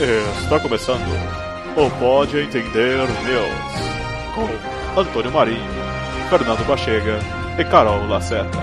Está começando o Pode Entender News com Antônio Marinho, Fernando Bachega e Carol Lacerda.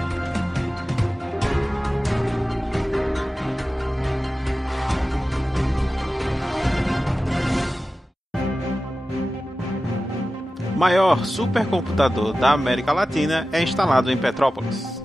Maior supercomputador da América Latina é instalado em Petrópolis.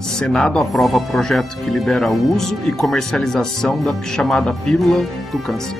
Senado aprova projeto que libera o uso e comercialização da chamada pílula do câncer.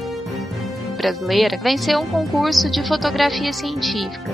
Brasileira venceu um concurso de fotografia científica.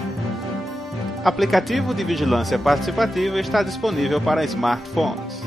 Aplicativo de vigilância participativa está disponível para smartphones.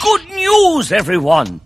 Good news, everyone!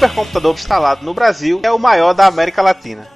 Supercomputador instalado no Brasil é o maior da América Latina.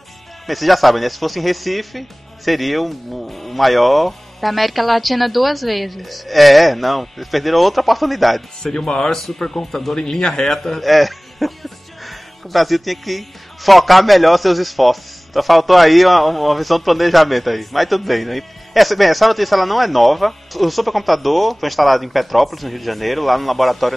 Bem, vocês já sabem, né? Se fosse em Recife, seria o, o maior. Da América Latina duas vezes. É, não. Eles perderam outra oportunidade. Seria o maior supercomputador em linha reta. É. o Brasil tinha que focar melhor seus esforços. Só faltou aí uma, uma visão de planejamento aí. Mas tudo bem, né? Essa, bem, essa notícia ela não é nova. O supercomputador foi instalado em Petrópolis, no Rio de Janeiro, lá no Laboratório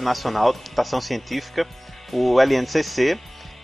Nacional de Computação Científica, o LNCC.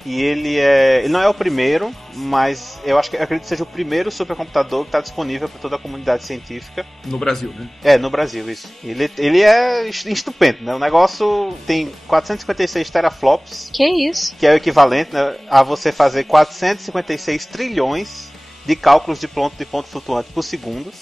E ele é. Ele não é o primeiro, mas eu acho que eu acredito que seja o primeiro supercomputador que está disponível para toda a comunidade científica. No Brasil, né? É, no Brasil, isso. Ele, ele é est- estupendo, né? O negócio tem 456 teraflops, Que isso? que é o equivalente né, a você fazer 456 trilhões de cálculos de ponto de ponto flutuante por segundo.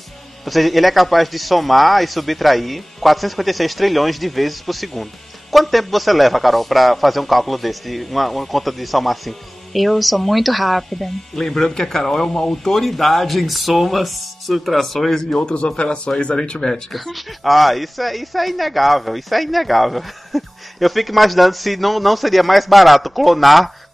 Ou seja, ele é capaz de somar e subtrair 456 trilhões de vezes por segundo. Quanto tempo você leva, Carol, para fazer um cálculo desse, de uma, uma conta de somar simples? Eu sou muito rápida. Lembrando que a Carol é uma autoridade em somas, subtrações e outras operações aritméticas. Ah, isso é, isso é inegável, isso é inegável. Eu fico imaginando se não, não seria mais barato clonar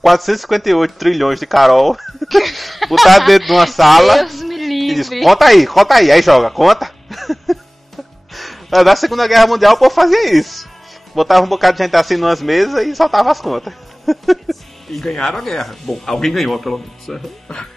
458 trilhões de Carol, botar dentro de uma sala Deus me e diz, livre. conta aí, conta aí, aí joga, conta. Na Segunda Guerra Mundial o povo fazia isso. Botava um bocado de gente assim numas mesas e soltava as contas. E ganharam a guerra. Bom, alguém ganhou, pelo menos.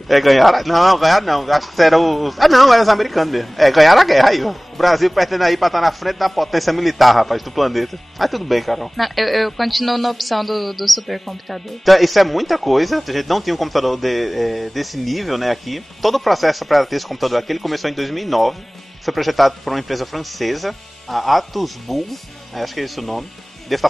É, ganharam. Não, ganharam não. Acho que eram os. Ah, não, eram os americanos mesmo. É, ganharam a guerra aí, ó. O Brasil pretende aí pra estar na frente da potência militar, rapaz, do planeta. Mas tudo bem, Carol. Não, eu, eu continuo na opção do, do supercomputador. Então, isso é muita coisa. A gente não tinha um computador de- é, desse nível, né, aqui. Todo o processo para ter esse computador aqui, ele começou em 2009. Foi projetado por uma empresa francesa, a Atos Bull. É, Acho que é esse o nome. Devo estar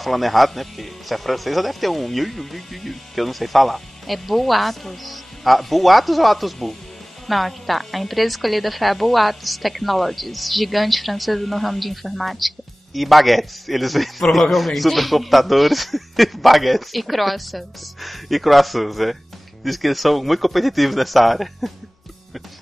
falando errado, né? Porque se é francesa, deve ter um que eu não sei falar. É Boatos. A Bull Atos ou Atos Bull? Não, aqui tá. A empresa escolhida foi a Boatos Technologies, gigante francesa no ramo de informática. E baguetes. Eles Provavelmente. supercomputadores, baguetes E croissants. e croissants, é. Diz que eles são muito competitivos nessa área.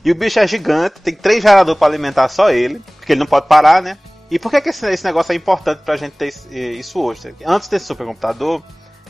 E o bicho é gigante, tem três geradores para alimentar só ele, porque ele não pode parar, né? E por que, que esse, esse negócio é importante pra gente ter isso hoje? Antes desse supercomputador,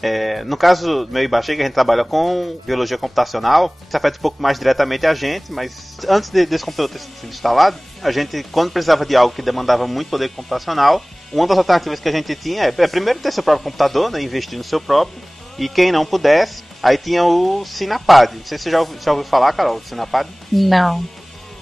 é, no caso do meu Ibachega, a gente trabalha com biologia computacional, isso afeta um pouco mais diretamente a gente, mas antes de- desse computador ter sido instalado, a gente, quando precisava de algo que demandava muito poder computacional, uma das alternativas que a gente tinha é, é primeiro ter seu próprio computador, né, investir no seu próprio, e quem não pudesse, aí tinha o Sinapad. Não sei se você já ouviu, já ouviu falar, Carol, do Sinapad? Não.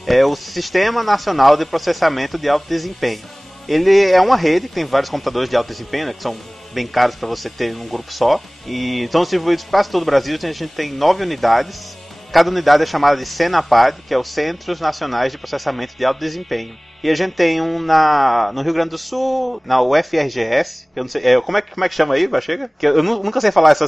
é o Sistema Nacional de Processamento de Alto Desempenho. Ele é uma rede que tem vários computadores de alto desempenho, né, que são bem caros para você ter num grupo só. E estão distribuídos por quase todo o Brasil. A gente tem nove unidades. Cada unidade é chamada de Senapad, que é os Centros Nacionais de Processamento de Alto Desempenho. E a gente tem um na, no Rio Grande do Sul, na UFRGS. Eu não sei, é, como, é, que- como é que chama aí, Bachega? Que eu, eu nu- nunca sei falar essa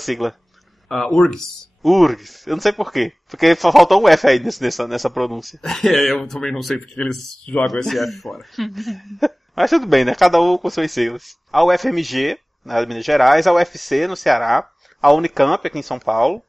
sigla. A URGS. URGS. Eu não sei porquê. Porque faltou um F aí nessa, nessa pronúncia. É, eu também não sei porque que eles jogam esse F fora. Mas tudo bem, né? Cada um com suas siglas. A UFMG, na Minas Gerais, a UFC no Ceará, a Unicamp aqui em São Paulo,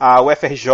a UFRJ,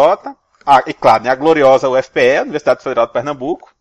a, e claro, né, a gloriosa UFPE, Universidade Federal de Pernambuco,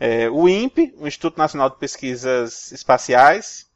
é, o INPE, o Instituto Nacional de Pesquisas Espaciais,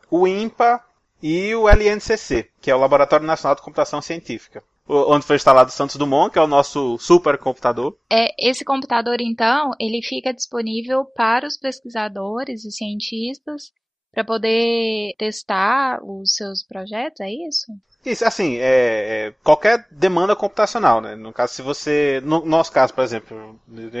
o INPA e o LNCC, que é o Laboratório Nacional de Computação Científica. Onde foi instalado o Santos Dumont, que é o nosso supercomputador. É, esse computador, então, ele fica disponível para os pesquisadores e cientistas para poder testar os seus projetos, é isso? Isso, assim, é, é qualquer demanda computacional, né? No caso, se você. No nosso caso, por exemplo, no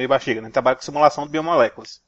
Ibaxiga, né? a gente trabalha com simulação de biomoléculas.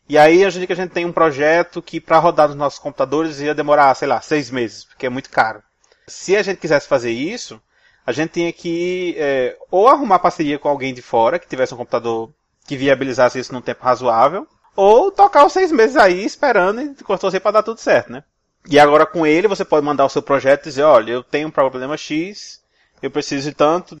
E aí a gente, a gente tem um projeto que para rodar nos nossos computadores ia demorar, sei lá, seis meses, porque é muito caro. Se a gente quisesse fazer isso, a gente tinha que é, ou arrumar parceria com alguém de fora que tivesse um computador que viabilizasse isso num tempo razoável, ou tocar os seis meses aí esperando e torcer para dar tudo certo, né? E agora com ele você pode mandar o seu projeto e dizer, olha, eu tenho um problema X, eu preciso de tanto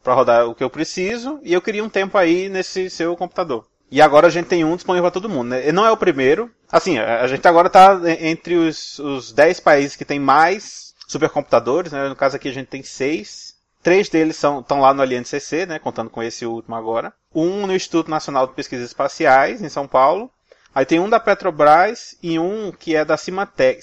para rodar o que eu preciso e eu queria um tempo aí nesse seu computador. E agora a gente tem um disponível para todo mundo, né? Ele não é o primeiro. Assim, a gente agora está entre os, os 10 países que tem mais supercomputadores, né? No caso aqui a gente tem seis. Três deles estão lá no AlianCC, né? Contando com esse último agora. Um no Instituto Nacional de Pesquisas Espaciais, em São Paulo. Aí tem um da Petrobras e um que é da Cimatec.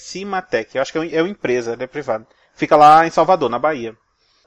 Cimatec, eu acho que é uma, é uma empresa, ele é privado. Fica lá em Salvador, na Bahia.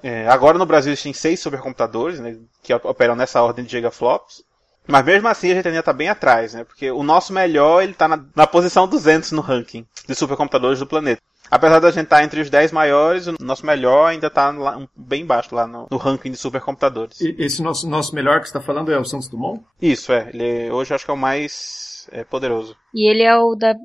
É, agora no Brasil existem seis supercomputadores, né, que operam nessa ordem de gigaflops. Mas mesmo assim a gente ainda está bem atrás, né? Porque o nosso melhor ele está na, na posição 200 no ranking de supercomputadores do planeta. Apesar da gente estar entre os 10 maiores, o nosso melhor ainda está bem baixo lá no, no ranking de supercomputadores. E- Esse nosso, nosso melhor que você está falando é o Santos Dumont? Isso, é. Ele, hoje eu acho que é o mais é, poderoso. E ele é o da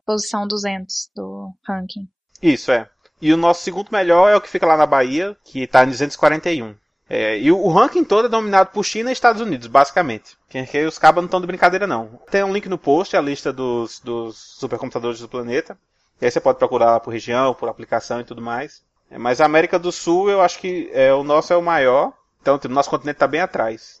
posição 200 do ranking. Isso, é. E o nosso segundo melhor é o que fica lá na Bahia, que está em 241. É, e o, ranking todo é dominado por China e Estados Unidos, basicamente. Porque os cabas não estão de brincadeira, não. Tem um link no post, a lista dos, dos supercomputadores do planeta. E aí você pode procurar por região, por aplicação e tudo mais. É, mas a América do Sul, eu acho que é, o nosso é o maior. Então, tipo, o nosso continente está bem atrás.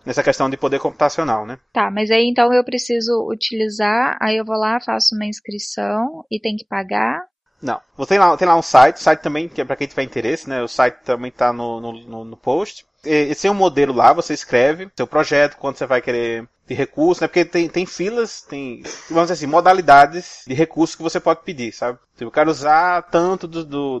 Nessa questão de poder computacional, né? Tá, mas aí então eu preciso utilizar, aí eu vou lá, faço uma inscrição e tem que pagar. Não. Você tem lá, tem lá um site, o site também, que é pra quem tiver interesse, né? O site também tá no, no, no, no post. Esse tem um modelo lá, você escreve seu projeto, quanto você vai querer de recurso, né? Porque tem, tem filas, tem, vamos dizer assim, modalidades de recursos que você pode pedir, sabe? Tipo, eu quero usar tanto do, do-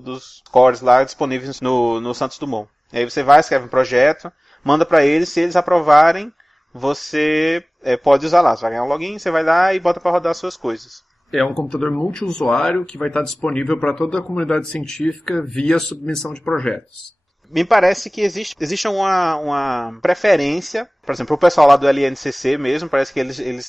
dos cores lá disponíveis no, no Santos Dumont. E aí você vai, escreve um projeto, manda pra eles, se eles aprovarem, você é, pode usar lá. Você vai ganhar um login, você vai lá e bota pra rodar as suas coisas. É um computador multiusuário que vai estar disponível para toda a comunidade científica via submissão de projetos. Me parece que existe, existe uma, uma preferência, por exemplo, o pessoal lá do LNCC mesmo, parece que eles, eles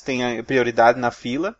têm a prioridade na fila.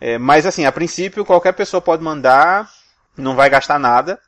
É, mas assim, a princípio qualquer pessoa pode mandar, não vai gastar nada.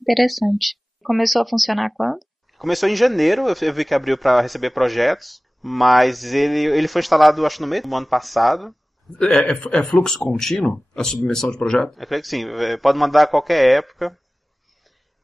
Interessante. Começou a funcionar quando? Começou em janeiro, eu, eu vi que abriu para receber projetos, mas ele, ele foi instalado, acho, no meio do ano passado. É, é- é fluxo contínuo a submissão de projeto? Eu creio que sim, é, pode mandar a qualquer época.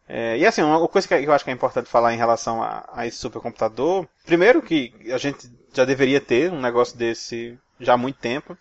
É, e assim, uma coisa que eu acho que é importante falar em relação a, a esse supercomputador, primeiro que a gente já deveria ter um negócio desse já há muito tempo,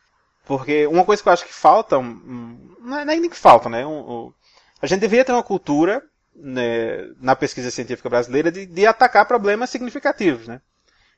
porque uma coisa que eu acho que falta, não é nem que falta, né? um- um- a gente deveria ter uma cultura né, na pesquisa científica brasileira de, de atacar problemas significativos, né?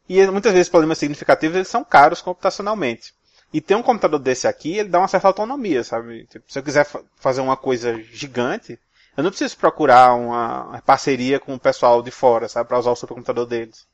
E muitas vezes problemas significativos eles são caros computacionalmente. E ter um computador desse aqui, ele dá uma certa autonomia, sabe? Tipo, se eu quiser fa- fazer uma coisa gigante, eu não preciso procurar uma parceria com o pessoal de fora, sabe? Para usar o supercomputador deles.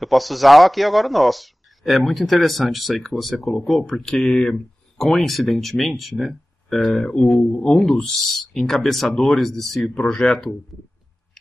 Eu posso usar aqui agora o nosso. É muito interessante isso aí que você colocou, porque, coincidentemente, né, é, o, um dos encabeçadores desse projeto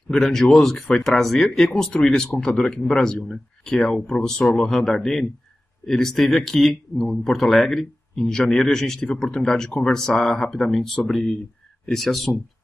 grandioso que foi trazer e construir esse computador aqui no Brasil, né, que é o professor Lohan Dardenne, ele esteve aqui no, em Porto Alegre em janeiro e a gente teve a oportunidade de conversar rapidamente sobre esse assunto.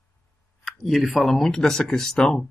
E ele fala muito dessa questão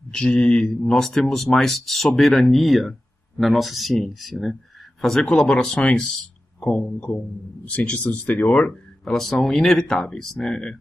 de nós termos mais soberania na nossa ciência, né? Fazer colaborações com, com cientistas do exterior, elas são inevitáveis, né?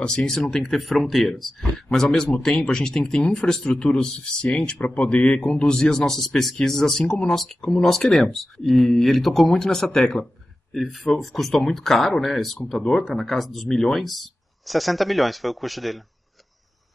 A ciência não tem que ter fronteiras, mas ao mesmo tempo a gente tem que ter infraestrutura o suficiente para poder conduzir as nossas pesquisas assim como nós, como nós queremos. E ele tocou muito nessa tecla. Ele foi- custou muito caro, né? Esse computador está na casa dos milhões, 60 milhões foi o custo dele.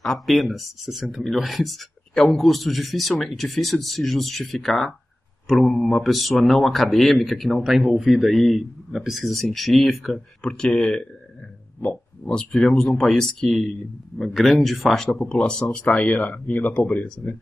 apenas 60 milhões. É um custo dificilmente, difícil de se justificar para uma pessoa não acadêmica que não está envolvida aí na pesquisa científica, porque, é, bom, nós vivemos num país que uma grande faixa da população está aí à linha da pobreza, né?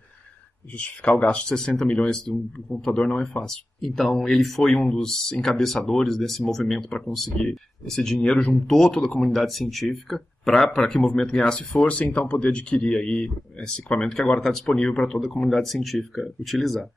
Justificar o gasto de 60 milhões de um computador não é fácil. Então, ele foi um dos encabeçadores desse movimento para conseguir esse dinheiro, juntou toda a comunidade científica para que o movimento ganhasse força e então poder adquirir aí esse equipamento que agora está disponível para toda a comunidade científica utilizar.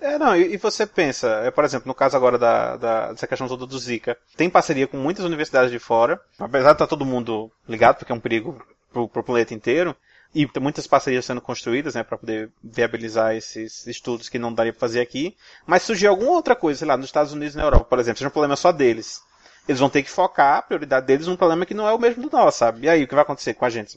É, não, e, você pensa, é, por exemplo, no caso agora da, da, dessa questão toda do Zika, tem parceria com muitas universidades de fora, apesar de estar tá todo mundo ligado, porque é um perigo pro, pro planeta inteiro, e muitas parcerias sendo construídas, né, para poder viabilizar esses estudos que não daria para fazer aqui, mas surgir alguma outra coisa, sei lá, nos Estados Unidos e na Europa, por exemplo, seja um problema só deles. Eles vão ter que focar a prioridade deles num problema que não é o mesmo do nosso, sabe? E aí, o que vai acontecer com a gente?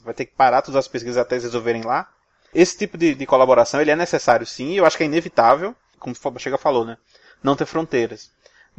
Vai ter que parar todas as pesquisas até eles resolverem lá? Esse tipo de, de colaboração, ele é necessário sim, e eu acho que é inevitável, como o Chega falou, né? Não ter fronteiras.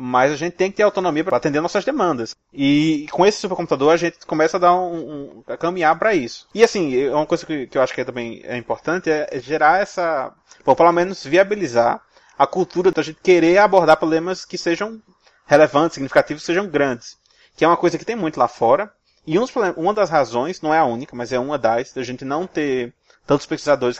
Mas a gente tem que ter autonomia para atender nossas demandas. E com esse supercomputador a gente começa a dar um, um a caminhar para isso. E assim, uma coisa que, que, eu acho que é também é importante é, é gerar essa, ou pelo menos viabilizar a cultura da gente querer abordar problemas que sejam relevantes, significativos, sejam grandes. Que é uma coisa que tem muito lá fora. E um uma das razões, não é a única, mas é uma das, da gente não ter tantos pesquisadores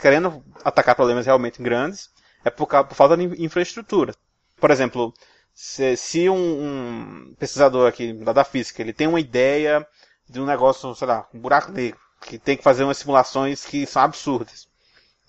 querendo atacar problemas realmente grandes, é por, causa, por falta de infraestrutura. Por exemplo, se, se um, um, pesquisador aqui da, física, ele tem uma ideia de um negócio, sei lá, um buraco negro, que tem que fazer umas simulações que são absurdas.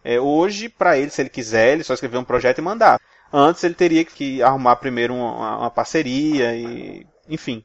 É, hoje, para ele, se ele quiser, ele só escrever um projeto e mandar. Antes ele teria que arrumar primeiro uma, uma parceria e, enfim.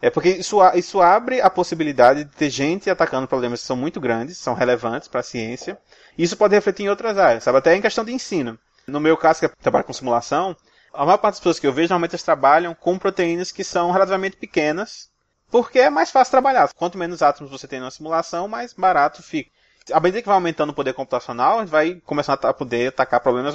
É porque isso, isso abre a possibilidade de ter gente atacando problemas que são muito grandes, são relevantes para a ciência. Isso pode refletir em outras áreas, sabe? Até em questão de ensino. No meu caso, que é trabalho com simulação, a maior parte das pessoas que eu vejo normalmente eles trabalham com proteínas que são relativamente pequenas, porque é mais fácil trabalhar. Quanto menos átomos você tem na simulação, mais barato fica. À medida que vai aumentando o poder computacional, a gente vai começando a poder atacar problemas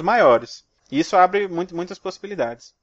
maiores. E isso abre muito, muitas possibilidades.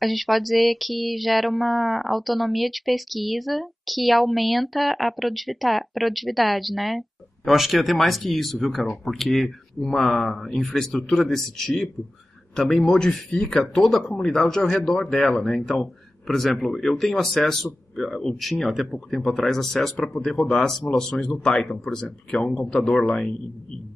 A gente pode dizer que gera uma autonomia de pesquisa que aumenta a produtividade, né? Eu acho que é até mais que isso, viu, Carol? Porque uma infraestrutura desse tipo também modifica toda a comunidade ao redor dela, né? Então, por exemplo, eu tenho acesso, ou tinha até pouco tempo atrás, acesso para poder rodar simulações no Titan, por exemplo, que é um computador lá em, em,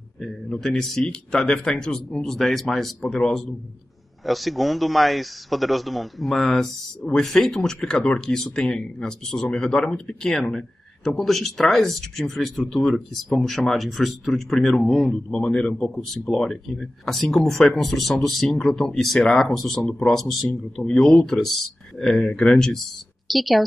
é, no Tennessee que tá, deve estar entre os, um dos 10 mais poderosos do mundo. É o segundo mais poderoso do mundo. Mas o efeito multiplicador que isso tem nas pessoas ao meu redor é muito pequeno, né? Então, quando a gente traz esse tipo de infraestrutura, que vamos chamar de infraestrutura de primeiro mundo, de uma maneira um pouco simplória aqui, né? Assim como foi a construção do síncroton e será a construção do próximo síncroton e outras é, grandes o que, que, é o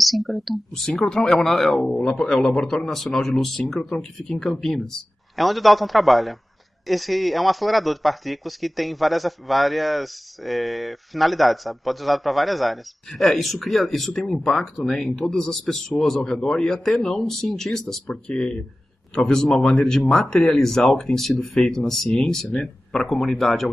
síncroton? O síncroton é o, é, o, é o, Laboratório Nacional de Luz Síncroton que fica em Campinas. É onde o Dalton trabalha esse é um acelerador de partículas que tem várias, várias é, finalidades, sabe? Pode ser usado para várias áreas. É, isso cria, isso tem um impacto, né, em todas as pessoas ao redor e até não cientistas, porque talvez uma maneira de materializar o que tem sido feito na ciência, né, para a comunidade ao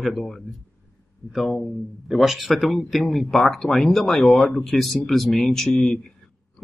redor, né? Então, eu acho que isso vai ter um, ter um impacto ainda maior do que simplesmente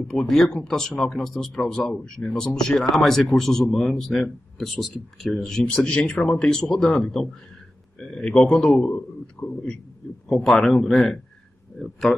o poder computacional que nós temos para usar hoje. Né? Nós vamos gerar mais recursos humanos, né? pessoas que, que a gente precisa de gente para manter isso rodando. Então, é igual quando, comparando, né?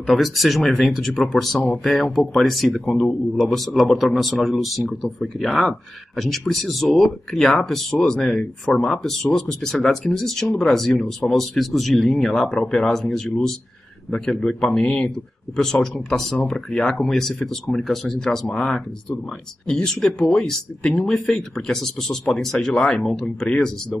talvez que seja um evento de proporção até um pouco parecida. Quando o Laboratório Nacional de Luz Síncroton foi criado, a gente precisou criar pessoas, né, formar pessoas com especialidades que não existiam no Brasil, né, os famosos físicos de linha lá para operar as linhas de luz daquele do equipamento, o pessoal de computação para criar como ia ser feitas as comunicações entre as máquinas e tudo mais. E isso depois tem um efeito, porque essas pessoas podem sair de lá e montam empresas, dão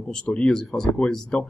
consultorias e fazem coisas. Então,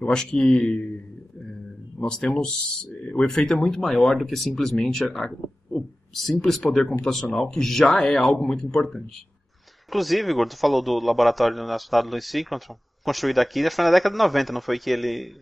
eu acho que é, nós temos. O efeito é muito maior do que simplesmente a, o simples poder computacional, que já é algo muito importante. Inclusive, Igor, tu falou do laboratório nacional do Louis construído aqui, foi na década de 90, não foi que ele.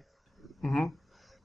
Uhum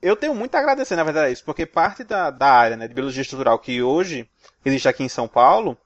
eu tenho muito a agradecer, na verdade, isso, porque parte da, da área né, de biologia estrutural que hoje existe aqui em São Paulo,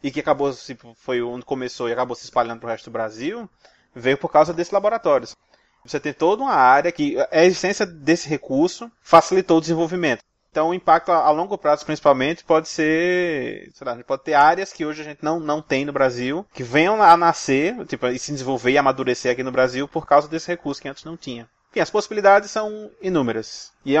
e que acabou se, foi onde começou e acabou se espalhando para o resto do Brasil, veio por causa desses laboratórios. Você tem toda uma área que a existência desse recurso facilitou o desenvolvimento. Então, o impacto a, longo prazo, principalmente, pode ser, sei lá, pode ter áreas que hoje a gente não, não tem no Brasil, que venham a nascer, tipo, e se desenvolver e amadurecer aqui no Brasil por causa desse recurso que antes não tinha. Enfim, as possibilidades são inúmeras. E é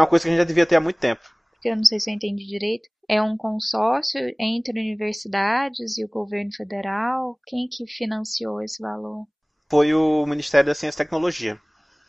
uma coisa que a gente já devia ter há muito tempo. Eu não sei se eu entendi direito. É um consórcio entre universidades e o governo federal? Quem que financiou esse valor? Foi o Ministério da Ciência e Tecnologia.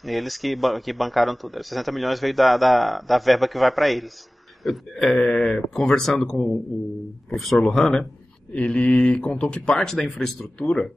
Eles que, que bancaram tudo. Os 60 milhões veio da, da, da verba que vai pra eles. Eu, é, conversando com o professor Lohan, né, ele contou que parte da infraestrutura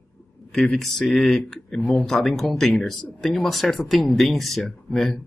teve que ser montada em containers. Tem uma certa tendência, né,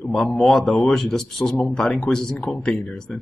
uma moda hoje das pessoas montarem coisas em containers, né?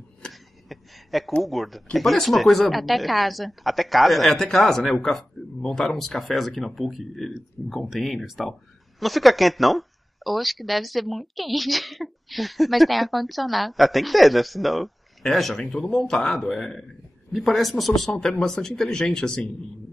É cool, gordo. Que É parece hipster. uma coisa Até é, casa. Até casa. É, é até casa, né? O caf- Montaram uns cafés aqui na PUC eh, em containers e tal. Não fica quente, não? Hoje que deve ser muito quente. Mas tem ar-condicionado. Ah, tem que ter, né? Senão. É, já vem todo montado. É... Me parece uma solução até bastante inteligente, assim,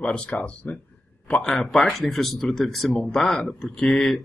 vários casos, né? Parte da infraestrutura teve que ser montada porque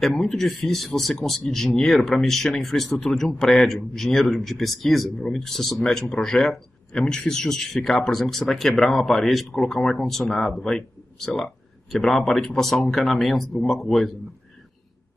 é muito difícil você conseguir dinheiro para mexer na infraestrutura de um prédio, dinheiro de- pesquisa. Normalmente você submete um projeto, é muito difícil justificar, por exemplo, que você vai quebrar uma parede para colocar um ar-condicionado, vai, sei lá, quebrar uma parede para passar um encanamento, alguma coisa. né?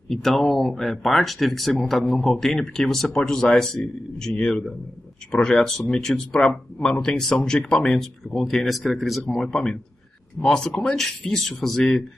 Então, é, parte teve que ser montada num container, porque você pode usar esse dinheiro da- de projetos submetidos para manutenção de equipamentos, porque o container se caracteriza como um equipamento. Mostra como é difícil fazer.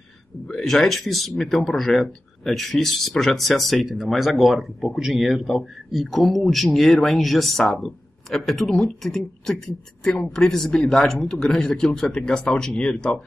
Já é difícil submeter um projeto. É difícil esse projeto ser aceito, ainda mais agora, tem pouco dinheiro e tal. E como o dinheiro é engessado. É, é tudo muito. Tem, tem, tem, tem, uma previsibilidade muito grande daquilo que você vai ter que gastar o dinheiro e tal.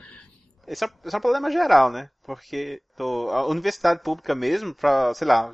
Esse é, esse é um problema geral, né? Porque tô- a universidade pública mesmo, pra, sei lá,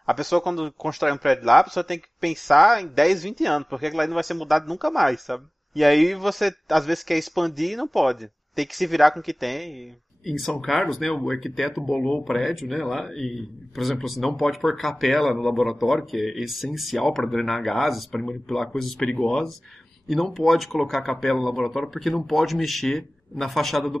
a pessoa quando constrói um prédio lá, a pessoa tem que pensar em 10, 20 anos, porque aquilo aí não vai ser mudado nunca mais, sabe? E aí você, às vezes, quer expandir e não pode. Tem que se virar com o que tem. e- em São Carlos, né, o arquiteto bolou o prédio, né, lá e, por exemplo, assim, não pode pôr capela no laboratório, que é essencial para drenar gases, para manipular coisas perigosas, e não pode colocar capela no laboratório porque não pode mexer na fachada do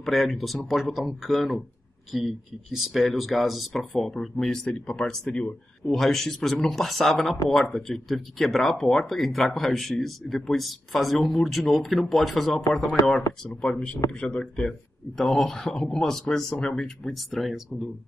prédio. Então você não pode botar um cano que, que, que os gases para fora, para a parte exterior. O raio-x, por exemplo, não passava na porta. Te- Teve que quebrar a porta, entrar com o raio-x e depois fazer um muro de novo, porque não pode fazer uma porta maior, porque você não pode mexer no projeto do arquiteto. Então, algumas coisas são realmente muito estranhas quando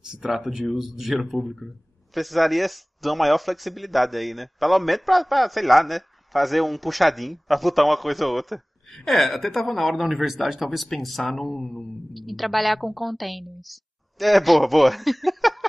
se trata de uso do dinheiro público. né? Precisaria de uma maior flexibilidade aí, né? Pelo menos pra, pra, sei lá, né? Fazer um puxadinho pra botar uma coisa ou outra. É, até estava na hora da universidade talvez pensar num. num- E trabalhar com containers. É, boa, boa.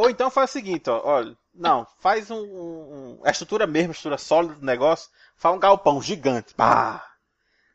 Ou então faz o seguinte, ó, olha, não, faz um, um- a estrutura mesmo, a estrutura sólida do negócio, faz um galpão gigante, pá.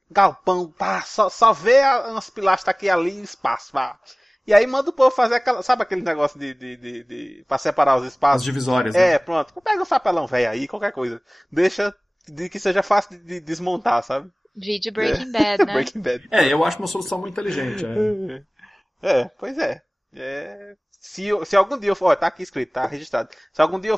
Galpão, pá, só, só vê a- umas pilastras aqui e ali e espaço, pá. E aí manda o povo fazer aquela, sabe aquele negócio de, de, de, de pra separar os as espaços? divisórias. né? É, pronto, pega um papelão velho aí, qualquer coisa. Deixa de que seja fácil de, de desmontar, sabe? Vídeo Breaking Bad, né? Breaking Bad. É, eu acho uma solução muito inteligente. é. É, pois é. É, se, eu- se algum dia eu for, ó, tá aqui escrito, tá registrado. Se algum dia eu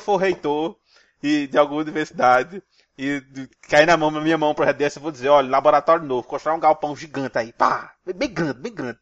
for reitor e de alguma universidade e de- cair na mão, na minha mão um projeto desse, eu vou dizer, olha, laboratório novo, construir um galpão gigante aí, pá, bem grande, bem grande.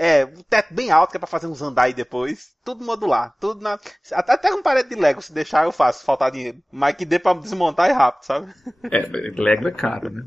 É, um teto bem alto que é pra fazer uns andar aí depois, tudo modular, tudo na, até, até com parede de Lego, se deixar eu faço, faltar dinheiro. Mas que dê pra desmontar é rápido, sabe? É, Lego é caro, né?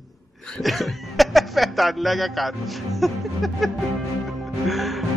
É verdade, Lego é caro.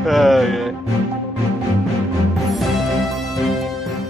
ai, ai.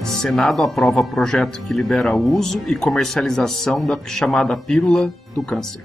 Senado aprova projeto que libera o uso e comercialização da chamada pílula do câncer.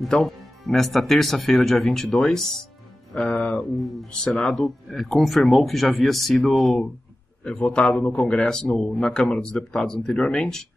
Então, nesta terça-feira, dia 22, ah, o Senado eh, confirmou que já havia sido eh, votado no Congresso, no- na Câmara dos Deputados anteriormente,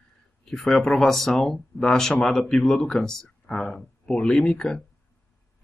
que foi a aprovação da chamada pílula do câncer, a polêmica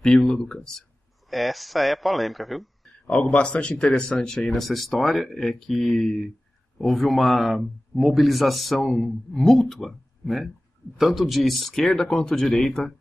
pílula do câncer. Essa é polêmica, viu? Algo bastante interessante aí nessa história é que houve uma mobilização mútua, né? tanto de esquerda quanto direita,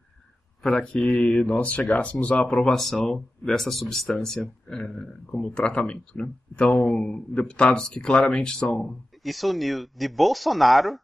para que nós chegássemos à aprovação dessa substância eh, como tratamento. Né? Então, deputados que claramente são. Isso uniu de Bolsonaro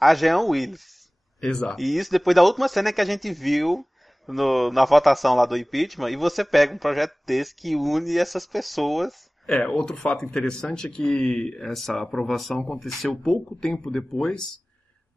a Jean Willis. Exato. E isso depois da última cena que a gente viu no- na votação lá do impeachment, e você pega um projeto desse que une essas pessoas. É, outro fato interessante é que essa aprovação aconteceu pouco tempo depois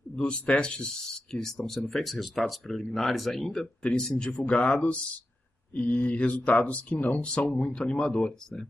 dos testes que estão sendo feitos, resultados preliminares ainda, terem sido divulgados e resultados que não são muito animadores. Né?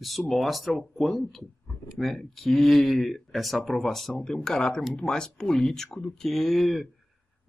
Isso mostra o quanto né, que essa aprovação tem um caráter muito mais político do que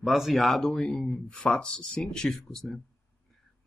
baseado em fatos científicos. Né?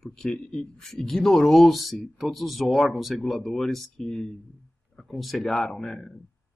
Porque ignorou-se todos os órgãos reguladores que aconselharam, né,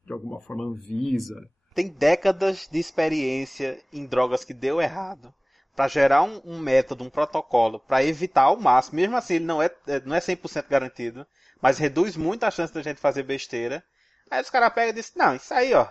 de alguma forma, Anvisa. Tem décadas de experiência em drogas que deu errado. Pra gerar um, um método, um protocolo, pra evitar ao máximo. Mesmo assim, ele não é, é- não é 100% garantido, mas reduz muito a chance da gente fazer besteira. Aí os caras pegam e dizem: Não, isso aí, ó.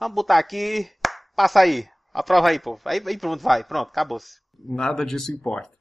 Vamos botar aqui, passa aí. Aprova aí, pô. Aí, aí pronto, vai. Pronto, acabou-se. Nada disso importa.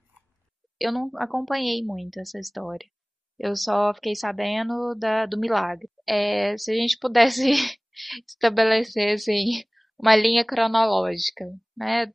Eu não acompanhei muito essa história. Eu só fiquei sabendo da, do milagre. É, se a gente pudesse estabelecer assim, uma linha cronológica, né? De-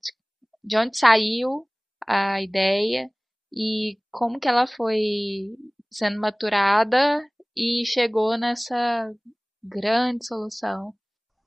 De onde saiu a ideia e como que ela foi sendo maturada e chegou nessa grande solução.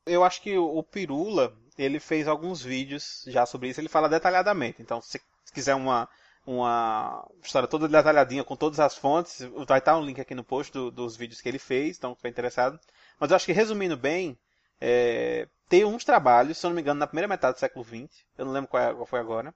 Eu acho que o Pirula, ele fez alguns vídeos já sobre isso, ele fala detalhadamente. Então, se quiser uma, uma história toda detalhadinha com todas as fontes, vai estar um link aqui no post do- dos vídeos que ele fez, então, estiver interessado. Mas eu acho que, resumindo bem, é, tem uns trabalhos, se eu não me engano, na primeira metade do século XX, eu não lembro qual, é- qual foi agora,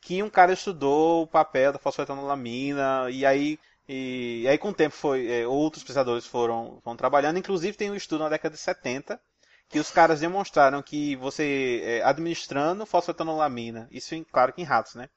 que um cara estudou o papel da fosfetanolamina, e aí, e, aí com o tempo foi, é, outros pesquisadores foram, foram trabalhando, inclusive tem um estudo na década de 70, que os caras demonstraram que você, é, administrando fosfetanolamina, isso claro que em ratos, né?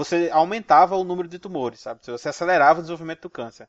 Você aumentava o número de tumores, sabe? Você acelerava o desenvolvimento do câncer.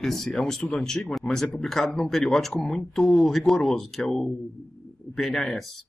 Esse é um estudo antigo, mas é publicado num periódico muito rigoroso, que é o, o PNAS.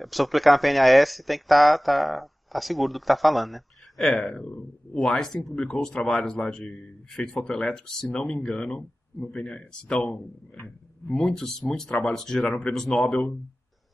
A pessoa aplicar na PNAS tem que estar tá, tá seguro do que está falando, né? É, o Einstein publicou os trabalhos lá de efeito fotoelétrico, se não me engano, no PNAS. Então, é, muitos, muitos trabalhos que geraram prêmios Nobel.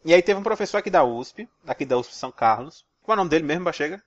E aí teve um professor aqui da USP, aqui da USP São Carlos. Qual é o nome dele mesmo, Bachega?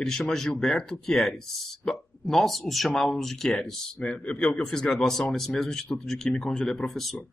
Ele chama Gilberto Quieres. Nós os chamávamos de Quieres. Né? Eu, eu- fiz graduação nesse mesmo Instituto de Química onde ele é professor.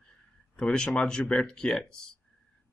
Então ele é chamado de Gilberto Quieres.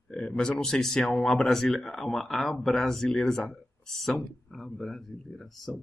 É, mas eu não sei se é um abrasile- uma abrasileirização. Abrasileiração.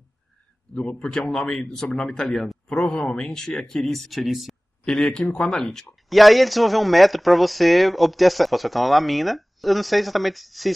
Do- porque é um nome, sobrenome italiano. Provavelmente é Chierici. Chierici. Ele é químico analítico. E aí ele desenvolveu um método para você obter essa fosfetanolamina. Eu não sei exatamente se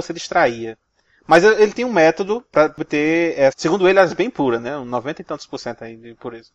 se ele extraía. Mas ele tem um método para obter, é, segundo ele, as bem puras, né? Um 90 e tantos por cento aí de pureza.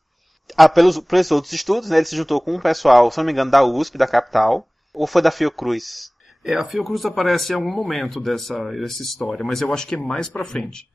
Ah, pelos, pelos outros estudos, né? Ele se juntou com um pessoal, se não me engano, da USP, da capital, ou foi da Fiocruz. É, a Fiocruz aparece em algum momento dessa, dessa história, mas eu acho que é mais pra frente.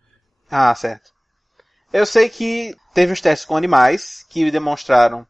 Ah, certo. Eu sei que teve uns testes com animais que demonstraram,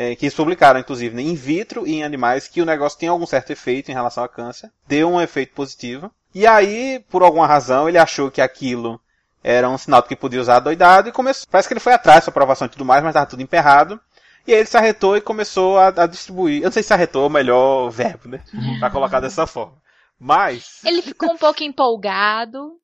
é, que eles publicaram, inclusive, né, in vitro e em animais, que o negócio tem algum certo efeito em relação a câncer. Deu um efeito positivo. E aí, por alguma razão, ele achou que aquilo era um sinal de que podia usar doidado e começou. Parece que ele foi atrás da aprovação e tudo mais, mas estava tudo emperrado. E aí ele se arretou e começou a, a distribuir. Eu não sei se arretou é o melhor verbo, né? Pra colocar dessa forma. Mas. Ele ficou um pouco empolgado.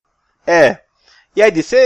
É. E aí disse,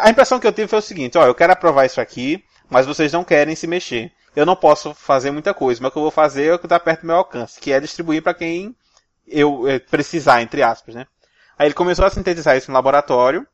a impressão que eu tive foi o seguinte, ó, eu quero aprovar isso aqui, mas vocês não querem se mexer. Eu não posso fazer muita coisa, mas o que eu vou fazer é o que está perto do meu alcance, que é distribuir para quem eu eh, precisar, entre aspas, né? Aí ele começou a sintetizar isso no laboratório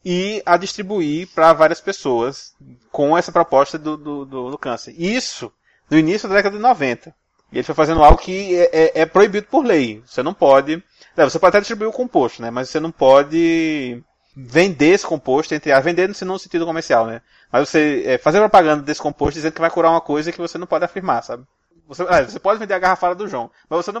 e a distribuir para várias pessoas com essa proposta do, do, do, do câncer. Isso no início da década de 90. E ele foi fazendo algo que é, é- é proibido por lei. Você não pode. é, Você pode até distribuir o composto, né? Mas você não pode vender esse composto, entre aspas, vender no no sentido comercial, né? Mas você é, fazer propaganda desse composto dizendo que vai curar uma coisa que você não pode afirmar, sabe? Você, é, você pode vender a garrafada do João, mas você não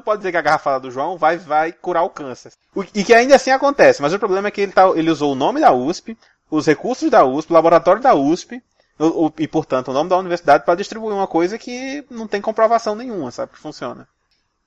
pode dizer que a garrafada do João vai, vai curar o câncer. O- e que ainda assim acontece, mas o problema é que ele, tá, ele usou o nome da USP, os recursos da USP, o laboratório da USP, o- o- e portanto o nome da universidade para distribuir uma coisa que não tem comprovação nenhuma, sabe? Que funciona.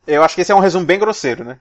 Eu acho que esse é um resumo bem grosseiro, né?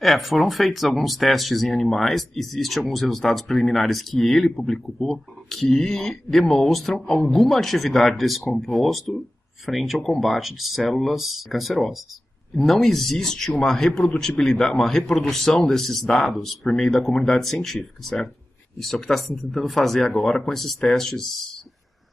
É, foram feitos alguns testes em animais, existem alguns resultados preliminares que ele publicou que demonstram alguma atividade desse composto frente ao combate de células cancerosas. Não existe uma reprodutibilidade, uma reprodução desses dados por meio da comunidade científica, certo? Isso é o que está se tentando fazer agora com esses testes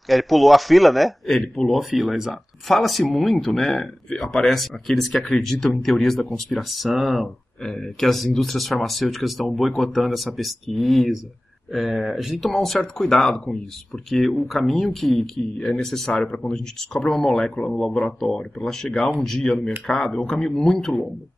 Ele pulou a fila, né? ele pulou a fila, exato. Fala-se muito, né? Aparecem aqueles que acreditam em teorias da conspiração, é, que as indústrias farmacêuticas estão boicotando essa pesquisa. É, a gente tem que tomar um certo cuidado com isso, porque o caminho que, que é necessário para quando a gente descobre uma molécula no laboratório, para ela chegar um dia no mercado, é um caminho muito longo.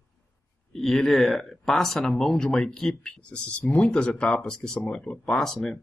E ele é- passa na mão de uma equipe, essas muitas etapas que essa molécula passa, né?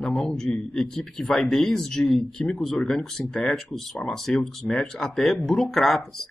na mão de equipe que vai desde químicos orgânicos sintéticos, farmacêuticos, médicos, até burocratas.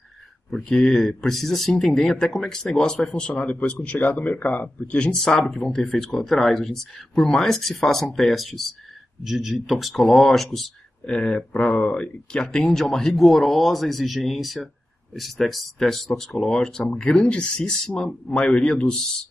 Porque precisa se entender até como é que esse negócio vai funcionar depois quando chegar no mercado. Porque a gente sabe que vão ter efeitos colaterais. A gente, por mais que se façam testes de, de toxicológicos, é, pra, que atende a uma rigorosa exigência, esses testes, testes toxicológicos, a grandíssima maioria dos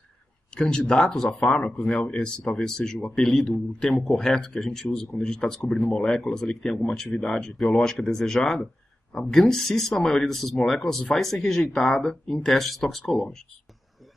candidatos a fármacos, né, esse talvez seja o apelido, o termo correto que a gente usa quando a gente está descobrindo moléculas ali que tem alguma atividade biológica desejada, a grandíssima maioria dessas moléculas vai ser rejeitada em testes toxicológicos.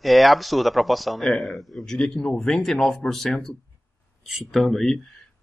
É absurda a proporção, né? É, eu diria que 99%, chutando aí,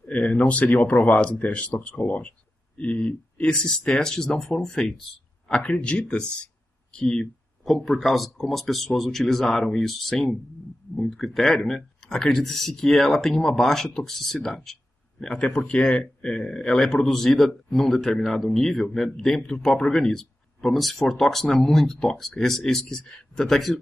é, não seriam aprovados em testes toxicológicos. E esses testes não foram feitos. Acredita-se que, como, por causa como as pessoas utilizaram isso sem muito critério, né, acredita-se que ela tem uma baixa toxicidade. Até porque é, ela é produzida num determinado nível né, dentro do próprio organismo. Pelo menos se for tóxico, não é muito tóxica. Esse, esse que, até que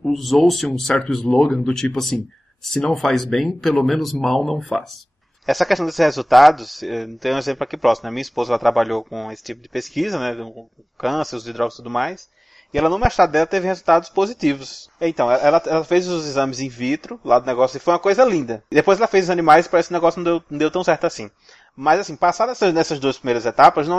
usou-se um certo slogan do tipo assim, se não faz bem, pelo menos mal não faz. Essa questão desses resultados, tem um exemplo aqui próximo. Né? Minha esposa ela trabalhou com esse tipo de pesquisa, né, com câncer, os hidróxidos e tudo mais. E ela no mestrado dela teve resultados positivos. Então, ela, ela, fez os exames in vitro lá do negócio e foi uma coisa linda. E depois ela fez os animais e parece que o negócio não deu, não deu tão certo assim. Mas assim, passar nessas, nessas duas primeiras etapas não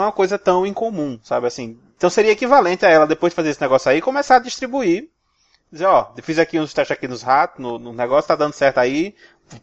é uma coisa tão incomum, sabe assim. Então seria equivalente a ela, depois de fazer esse negócio aí, começar a distribuir. Dizer, ó, fiz aqui uns testes aqui nos ratos, no, no negócio, tá dando certo aí,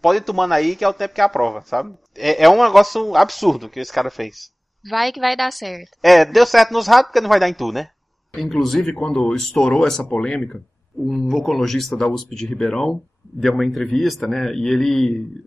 pode ir tomando aí que é o tempo que é a prova, sabe? É, é um negócio absurdo que esse cara fez. Vai que vai dar certo. É, deu certo nos ratos porque não vai dar em tu, né? Inclusive, quando estourou essa polêmica, um oncologista da USP de Ribeirão deu uma entrevista, né? E ele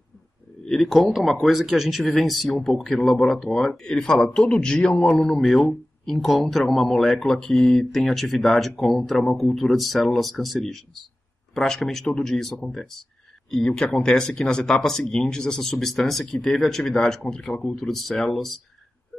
ele conta uma coisa que a gente vivencia um pouco aqui no laboratório. Ele fala: todo dia um aluno meu encontra uma molécula que tem atividade contra uma cultura de células cancerígenas. Praticamente todo dia isso acontece. E o que acontece é que nas etapas seguintes, essa substância que teve atividade contra aquela cultura de células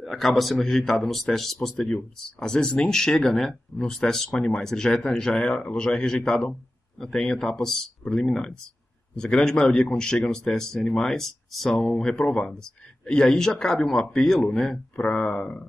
acaba sendo rejeitada nos testes posteriores. Às vezes nem chega, né, nos testes com animais. Ele já é, já é, ela já é rejeitada até em etapas preliminares. Mas a grande maioria, quando chega nos testes em animais, são reprovadas. E aí já cabe um apelo, né, para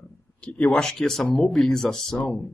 eu acho que essa mobilização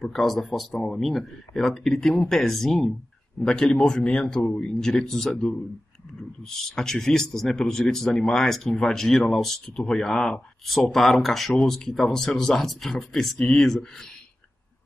por causa da fosfetanolamina, ela, ele tem um pezinho daquele movimento em direitos do, dos ativistas, né, pelos direitos dos animais que invadiram lá o Instituto Royal, soltaram cachorros que estavam sendo usados para pesquisa.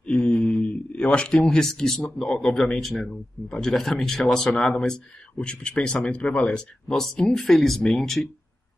E eu acho que tem um resquício, obviamente, né, não está diretamente relacionado, mas o tipo de pensamento prevalece. Nós, infelizmente,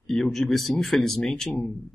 e eu digo isso infelizmente em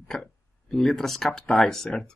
letras capitais, certo?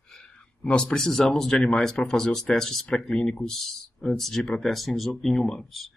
Nós precisamos de animais para fazer os testes pré-clínicos antes de ir para testes em humanos.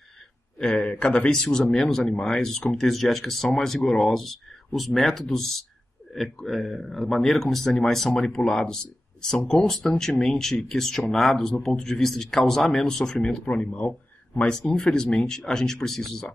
É, cada vez se usa menos animais, os comitês de ética são mais rigorosos, os métodos, é, é, a maneira como esses animais são manipulados são constantemente questionados no ponto de vista de causar menos sofrimento para o animal, mas infelizmente a gente precisa usar.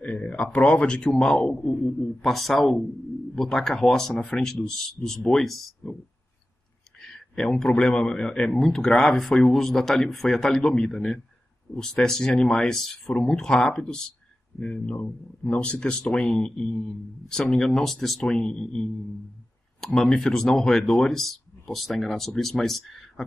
É, a prova de que o mal, o, o, o, passar, o, botar a carroça na frente dos, dos bois é um problema é, é muito grave. Foi o uso da foi a talidomida, né? Os testes em animais foram muito rápidos, né? não, não se testou em, em, se não me engano, não se testou em, em mamíferos não roedores, posso estar enganado sobre isso, mas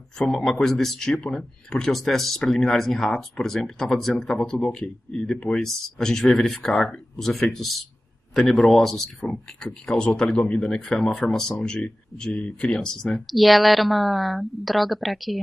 foi uma coisa desse tipo, né? Porque os testes preliminares em ratos, por exemplo, estava dizendo que estava tudo ok. E depois a gente veio verificar os efeitos tenebrosos que foram que, que causou talidomida, né? Que foi a má formação de, de crianças, né? E ela era uma droga para quê?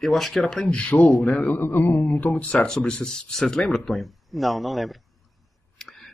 Eu acho que era para enjoo, né? Eu, eu não estou muito certo sobre isso. Vocês lembram, Tonho? Não, não lembro.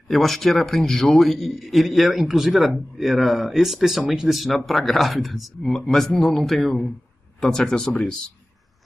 Eu acho que era para enjoo e ele era, inclusive era, era especialmente destinado para grávidas, mas não, não tenho tanta certeza sobre isso.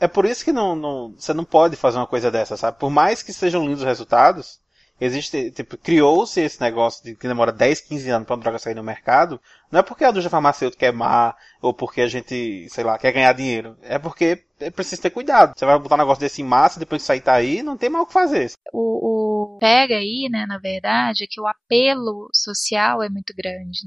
É por isso que não, não, você não pode fazer uma coisa dessa, sabe? Por mais que sejam lindos os resultados, existe, tipo, criou-se esse negócio de que demora 10, 15 anos para uma droga sair no mercado, não é porque a indústria farmacêutica é má, ou porque a gente, sei lá, quer ganhar dinheiro. É porque preciso ter cuidado. Você vai botar um negócio desse em massa, depois que sair tá aí, não tem mal o que fazer. O, o pega aí, né, na verdade, é que o apelo social é muito grande,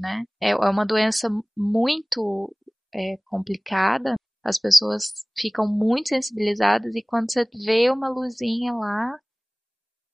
né? É, é uma doença muito é, complicada. As pessoas ficam muito sensibilizadas e quando você vê uma luzinha lá,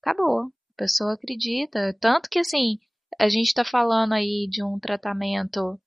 acabou pessoa acredita. Tanto que, assim, a gente está falando aí de um tratamento,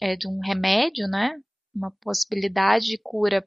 é, de um remédio, né? Uma possibilidade de cura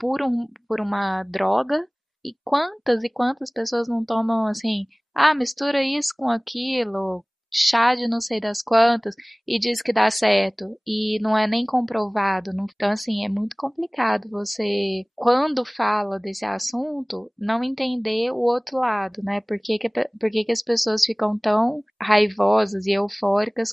por, um, por uma droga. E quantas e quantas pessoas não tomam assim, ah, mistura isso com aquilo, chá de não sei das quantas e diz que dá certo e não é nem comprovado. Então, assim, é muito complicado você, quando fala desse assunto, não entender o outro lado, né? Por que, que, por que, que as pessoas ficam tão raivosas e eufóricas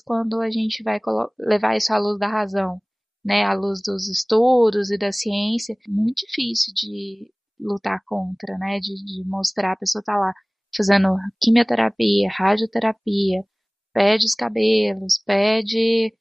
quando a gente vai levar isso à luz da razão? Né, à luz dos estudos e da ciência, muito difícil de lutar contra, né, de, de mostrar a pessoa tá lá fazendo quimioterapia, radioterapia, perde os cabelos, perde,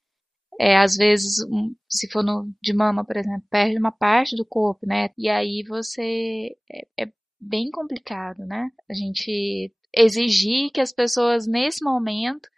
é, às vezes, se for no, de mama, por exemplo, perde uma parte do corpo, né? E aí você é, é bem complicado, né? A gente exigir que as pessoas nesse momento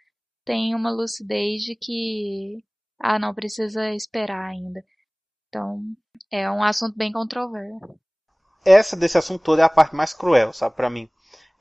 tenham uma lucidez de que ah, não precisa esperar ainda. Então, é um assunto bem controverso. Essa desse assunto todo é a parte mais cruel, sabe, para mim.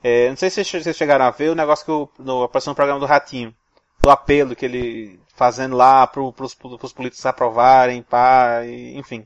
É, não sei se vocês chegaram a ver o negócio que eu, no, apareceu no programa do Ratinho. Do apelo que ele fazendo lá pro, pros, pros políticos aprovarem, pá, e, enfim.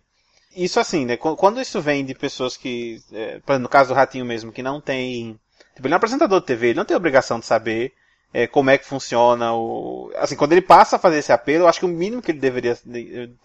Isso assim, né? Quando isso vem de pessoas que, é, no caso do Ratinho mesmo, que não tem. Tipo, ele é um apresentador de TV, ele não tem obrigação de saber é, como é que funciona o. Assim, quando ele passa a fazer esse apelo, eu acho que o mínimo que ele deveria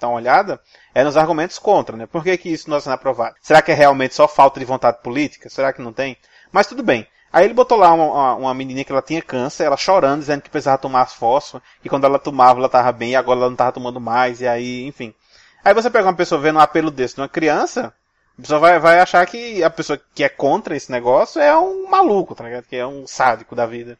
dar uma olhada é nos argumentos contra, né? Por que, que isso não está sendo aprovado? Será que é realmente só falta de vontade política? Será que não tem? Mas tudo bem. Aí ele botou lá uma, uma menina que ela tinha câncer, ela chorando, dizendo que precisava tomar fósforo, e quando ela tomava ela tava bem, e agora ela não tava tomando mais, e aí, enfim. Aí você pega uma pessoa vendo um apelo desse de uma criança, a pessoa vai, vai achar que a pessoa que é contra esse negócio é um maluco, tá ligado? Que é um sádico da vida.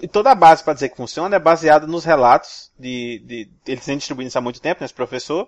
E toda a base para dizer que funciona é baseada nos relatos de, de eles têm distribuído isso há muito tempo, né, professor.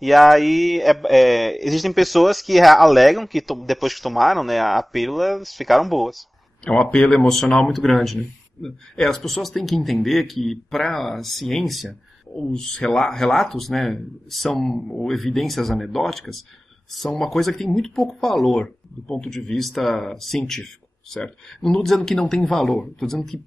E aí é, é, existem pessoas que alegam que depois que tomaram né, a pílula ficaram boas. É um apelo emocional muito grande, né? É, as pessoas têm que entender que para a ciência os relatos, né, são evidências anedóticas são uma coisa que tem muito pouco valor do ponto de vista científico, certo? Não estou dizendo que não tem valor, estou dizendo que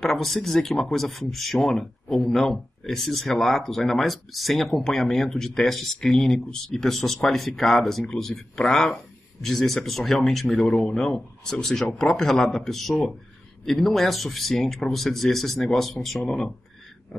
para você dizer que uma coisa funciona ou não, esses relatos, ainda mais sem acompanhamento de testes clínicos e pessoas qualificadas, inclusive, para dizer se a pessoa realmente melhorou ou não, ou seja, o próprio relato da pessoa, ele não é suficiente para você dizer se esse negócio funciona ou não.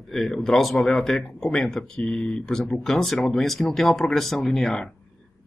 É, o Drauzio Valera até comenta que, por exemplo, o câncer é uma doença que não tem uma progressão linear.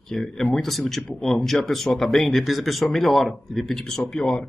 Que é muito assim do tipo, um dia a pessoa está bem, depois a pessoa melhora, e de repente a pessoa piora.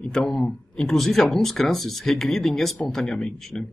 Então, inclusive alguns cânceres regridem espontaneamente, né?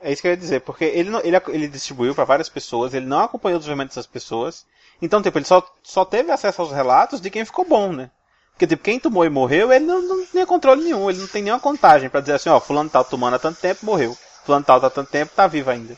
É isso que eu ia dizer, porque ele, não, ele, ele distribuiu para várias pessoas, ele não acompanhou o desenvolvimento dessas pessoas, então, tipo, ele só, só teve acesso aos relatos de quem ficou bom, né? Porque, tipo, quem tomou e morreu, ele não, não tinha controle nenhum, ele não tem nenhuma contagem para dizer assim, ó, fulano tal tomando há tanto tempo, morreu. Fulano tal tá há tanto tempo, tá vivo ainda.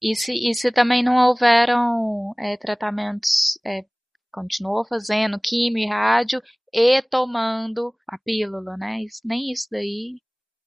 E se, e se também não houveram é, tratamentos, é, continuou fazendo químio e rádio e tomando a pílula, né? Isso, nem isso daí.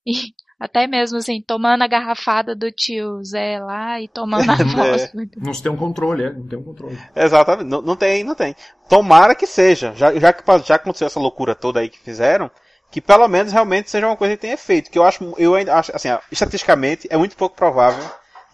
E até mesmo assim, tomando a garrafada do tio Zé lá e tomando a fósforo. É. Não se tem um controle, é, não tem um controle. Exatamente, não, não tem, não tem. Tomara que seja, já, já que já aconteceu essa loucura toda aí que fizeram, que pelo menos realmente seja uma coisa que tenha efeito. Que eu acho, eu ainda acho, assim, estatisticamente é muito pouco provável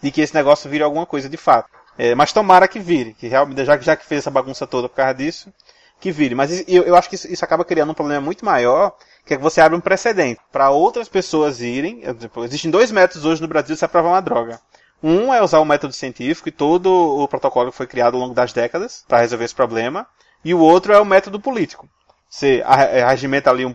de que esse negócio vire alguma coisa de fato. É, mas tomara que vire, que realmente, já, já que fez essa bagunça toda por causa disso, que vire. Mas eu, eu acho que isso, isso acaba criando um problema muito maior, que é que você abre um precedente para outras pessoas irem. Existem dois métodos hoje no Brasil de se aprovar uma droga. Um é usar o método científico e todo o protocolo que foi criado ao longo das décadas para resolver esse problema. E o outro é o método político. Você arregimenta ali um,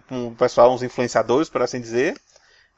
um pessoal, uns influenciadores, por assim dizer,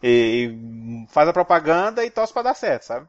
e, e faz a propaganda e torce para dar certo, sabe?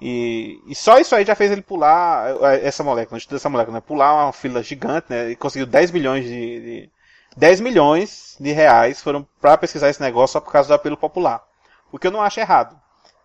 E, e, só isso aí já fez ele pular essa molécula, dessa molécula, né? Pular uma fila gigante, né? E conseguiu 10 milhões de, de 10 milhões de reais foram para pesquisar esse negócio só por causa do apelo popular. O que eu não acho errado.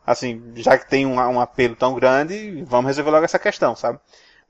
Assim, já que tem um, um apelo tão grande, vamos resolver logo essa questão, sabe?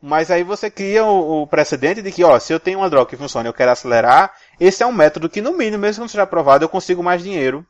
Mas aí você cria o, o, precedente de que, ó, se eu tenho uma droga que funciona e eu quero acelerar, esse é um método que, no mínimo, mesmo que não seja aprovado, eu consigo mais dinheiro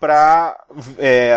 para é,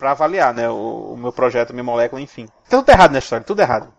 avaliar, né, o, o, meu projeto, minha molécula, enfim. Tá tudo errado nessa história, tudo errado.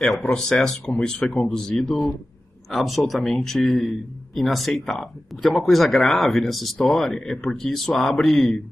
É, o processo como isso foi conduzido absolutamente inaceitável. Tem uma coisa grave nessa história é porque isso abre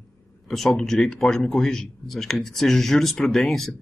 pessoal do direito pode me corrigir. Mas acho que acredito que seja jurisprudência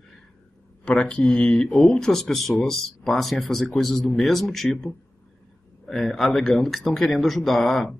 para que outras pessoas passem a fazer coisas do mesmo tipo, é, alegando que estão querendo ajudar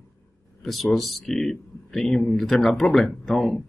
pessoas que têm um determinado problema. Então,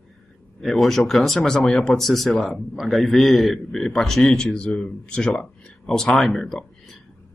é, hoje é o câncer, mas amanhã pode ser, sei lá, HIV, hepatites, eh, seja lá, Alzheimer e tal.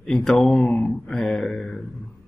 Então, é,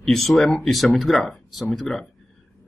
isso, é, isso é muito grave. Isso é muito grave.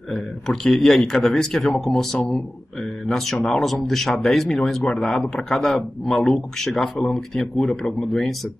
É, porque, e aí, cada vez que haver uma comoção é, nacional, nós vamos deixar 10 milhões guardado para cada maluco que chegar falando que tinha cura para alguma doença.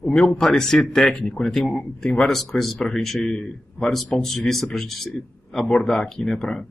O meu parecer técnico, né, tem, tem várias coisas para a gente, vários pontos de vista para a gente abordar aqui, né, para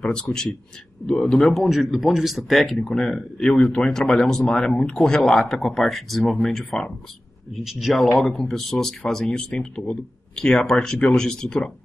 para discutir. Do, do, meu ponto de, do ponto de vista técnico, né, eu e o Tonho trabalhamos numa área muito correlata com a parte de desenvolvimento de fármacos. A gente dialoga com pessoas que fazem isso o tempo todo, que é a parte de biologia estrutural.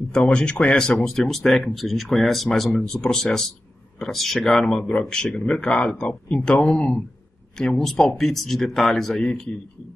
Então a gente conhece alguns termos técnicos, a gente conhece mais ou menos o processo para se chegar numa droga que chega no mercado e tal. Então tem alguns palpites de detalhes aí que, que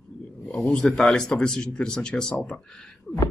alguns detalhes talvez seja interessante ressaltar.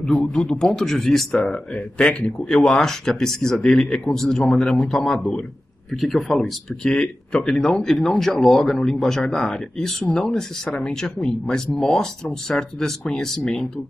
Do, do, do ponto de vista é, técnico, eu acho que a pesquisa dele é conduzida de uma maneira muito amadora. Por que, que eu falo isso? Porque então, ele, não, ele não dialoga no linguajar da área. Isso não necessariamente é ruim, mas mostra um certo desconhecimento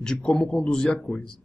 de como conduzir a coisa.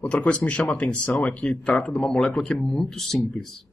Outra coisa que me chama a atenção é que trata de uma molécula que é muito simples,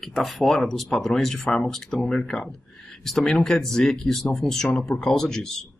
que está fora dos padrões de fármacos que estão no mercado. Isso também não quer dizer que isso não funciona por causa disso,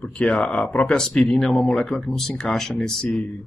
porque a, a própria aspirina é uma molécula que não se encaixa nesse,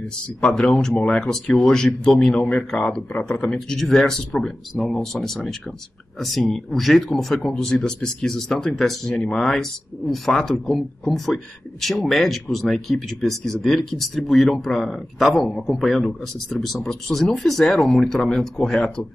esse padrão de moléculas que hoje dominam o mercado para tratamento de diversos problemas, não, não só necessariamente câncer. Assim, o jeito como foi conduzida as pesquisas, tanto em testes em animais, o fato como, como foi... Tinham médicos na equipe de pesquisa dele que distribuíram para... que estavam acompanhando essa distribuição para as pessoas e não fizeram o monitoramento correto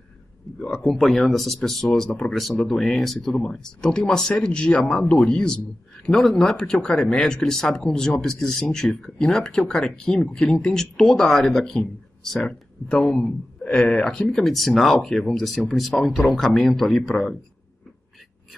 acompanhando essas pessoas na progressão da doença e tudo mais. Então tem uma série de amadorismo não, não é porque o cara é médico que ele sabe conduzir uma pesquisa científica. E não é porque o cara é químico que ele entende toda a área da química, certo? Então, é, a química medicinal, que é, vamos dizer assim, o principal entroncamento ali para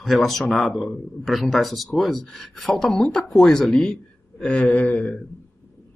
relacionado para juntar essas coisas, falta muita coisa ali, é,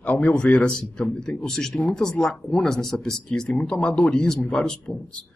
ao meu ver, assim. Tem, ou seja, tem muitas lacunas nessa pesquisa, tem muito amadorismo em vários pontos.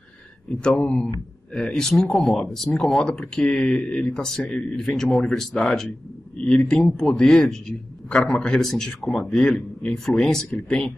Então, é, isso me incomoda. Isso me incomoda porque ele, tá, ele vem de uma universidade e ele tem um poder de. Um cara com uma carreira científica como a dele, e a influência que ele tem.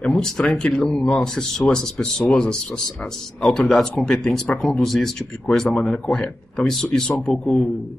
É muito estranho que ele não, não acessou essas pessoas, as, as, as autoridades competentes para conduzir esse tipo de coisa da maneira correta. Então isso, isso é um pouco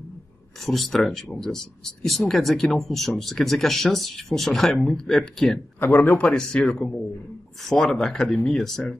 frustrante, vamos dizer assim. Isso não quer dizer que não funciona, isso quer dizer que a chance de funcionar é muito é pequena. Agora, meu parecer como fora da academia, certo?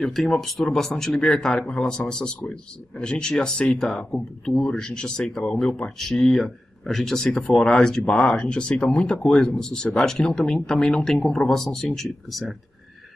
Eu tenho uma postura bastante libertária com relação a essas coisas. A gente aceita a acupuntura, a gente aceita homeopatia, a gente aceita florais de bar, a gente aceita muita coisa na sociedade que não, também, também não tem comprovação científica, certo?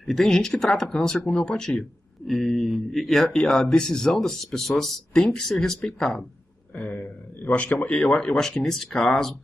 E tem gente que trata câncer com homeopatia. E, e, a, e a, decisão dessas pessoas tem que ser respeitada. É, eu, acho que é uma, eu, eu acho que nesse caso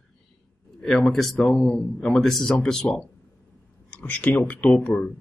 é uma questão, é uma decisão pessoal. Acho que quem optou por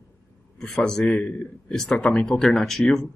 por fazer esse tratamento alternativo,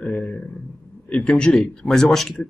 é, ele tem o direito. Mas eu acho que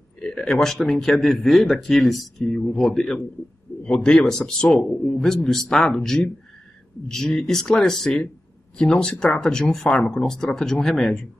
eu acho também que é dever daqueles que o rodeiam, rodeiam essa pessoa, o mesmo do Estado, de, de esclarecer que não se trata de um fármaco, não se trata de um remédio,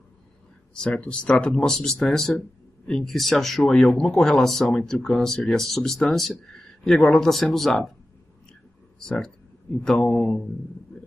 certo? Se trata de uma substância em que se achou aí alguma correlação entre o câncer e essa substância e agora ela está sendo usada, certo? Então,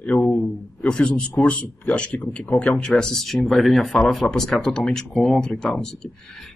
eu, eu fiz um discurso, acho que, que qualquer um que estiver assistindo vai ver minha fala e vai falar, pô, esse cara é totalmente contra e tal, não sei o quê.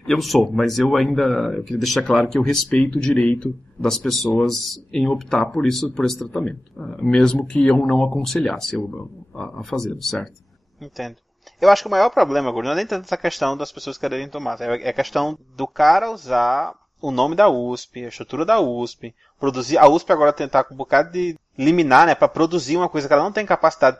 Eu sou, mas eu ainda, eu queria deixar claro que eu respeito o direito das pessoas em optar por isso, por esse tratamento. Ah, mesmo que eu não aconselhasse eu a, a fazê-lo, certo? Entendo. Eu acho que o maior problema, Gordon, não é nem tanto essa questão das pessoas quererem tomar, é a questão do cara usar o nome da USP, a estrutura da USP, produzir, a USP agora tentar com um bocado de liminar, né, para produzir uma coisa que ela não tem capacidade de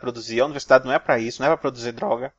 produzir, a universidade não é para isso, não é para produzir droga,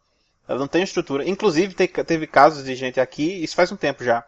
ela não tem estrutura. Inclusive, te, teve casos de gente aqui, isso faz um tempo já,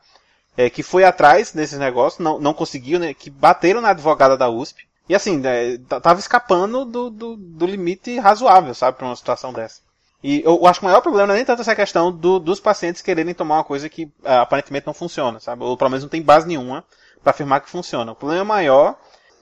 é, que foi atrás desses negócios, não, não conseguiu, né, que bateram na advogada da USP, e assim, né, tava escapando do, do, do limite razoável, sabe, para uma situação dessa. E eu acho que o maior problema não é nem tanto essa questão do, dos pacientes quererem tomar uma coisa que uh, aparentemente não funciona, sabe? Ou pelo menos não tem base nenhuma para afirmar que funciona. O problema maior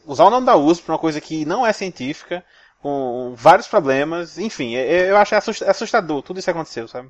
usar o nome da USP para uma coisa que não é científica, com vários problemas, enfim, eu, eu acho assust- assustador tudo isso aconteceu, sabe?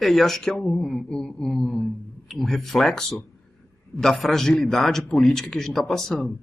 É, e acho que é um, um, um, um reflexo da fragilidade política que a gente está passando.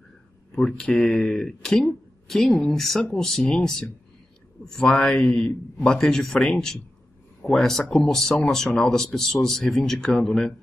Porque quem, quem, em sã consciência, vai bater de frente com essa comoção nacional das pessoas reivindicando né,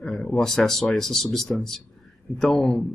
é, o acesso a essa substância? Então,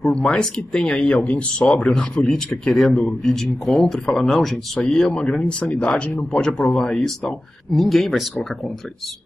por mais que tenha aí alguém sóbrio na política querendo ir de encontro e falar, não, gente, isso aí é uma grande insanidade, a gente não pode aprovar isso e tal, ninguém vai se colocar contra isso.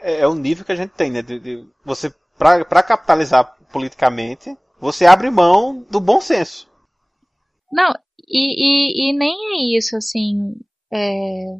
É, é o nível que a gente tem, né? De, de você, pra, pra capitalizar politicamente, você abre mão do bom senso. Não, e, e, e nem é isso, assim. é,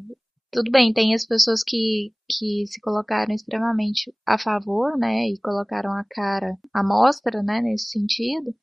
tudo bem, tem as pessoas que, que se colocaram extremamente a favor, né? E colocaram a cara à mostra, né? Nesse sentido.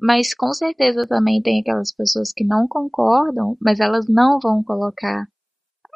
Mas com certeza também tem aquelas pessoas que não concordam, mas elas não vão colocar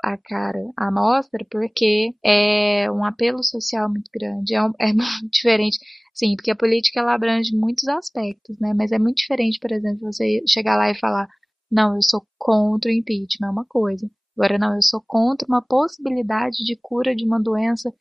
a cara à mostra porque é um apelo social muito grande. É, um- é muito diferente. Sim, porque a política ela abrange muitos aspectos, né? Mas é muito diferente, por exemplo, você chegar lá e falar, não, eu sou contra o impeachment, é uma coisa. Agora, não, eu sou contra uma possibilidade de cura de uma doença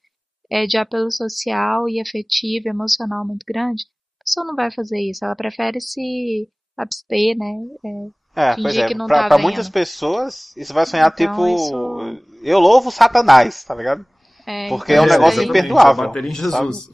é, de apelo social e afetivo, emocional muito grande. A pessoa não vai fazer isso, ela prefere se abster, né? É, É, Fingir pois é. que não pra, tá pra muitas pessoas, isso vai sonhar Então, tipo. isso- Eu louvo Satanás, tá ligado? é, Porque é um então, negócio aí- imperdoável, é bater em Jesus.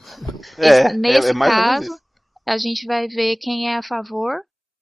É, nesse é, é mais ou menos caso, a gente vai ver quem é a favor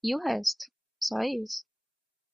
e o resto. Só isso.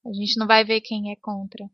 A gente não vai ver quem é contra.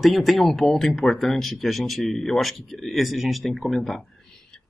Tem, tem um ponto importante que a gente, eu acho que esse a gente tem que comentar,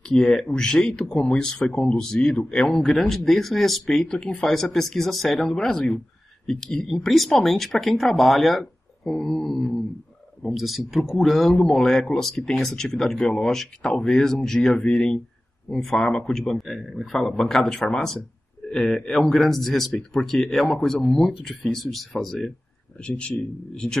que é o jeito como isso foi conduzido é um grande desrespeito a quem faz a pesquisa séria no Brasil. E, e- principalmente para quem trabalha com, vamos dizer assim, procurando moléculas que têm essa atividade biológica que talvez um dia virem um fármaco de é, como é que fala? bancada de farmácia. É, é um grande desrespeito, porque é uma coisa muito difícil de se fazer. A gente, a gente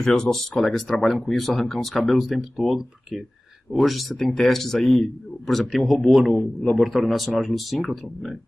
vê os nossos colegas que trabalham com isso arrancando os cabelos o tempo todo, porque hoje você tem testes aí, por exemplo, tem um robô no Laboratório Nacional de Luz Síncrotron, né,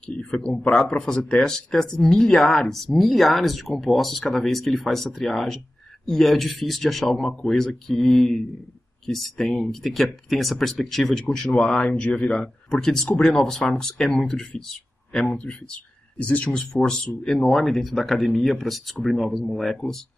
que foi comprado para fazer testes que testa milhares, milhares de compostos cada vez que ele faz essa triagem, e é difícil de achar alguma coisa que que se tem que tem, que é- tem essa perspectiva de continuar e um dia virar, porque descobrir novos fármacos é muito difícil, é muito difícil. Existe um esforço enorme dentro da academia para se descobrir novas moléculas.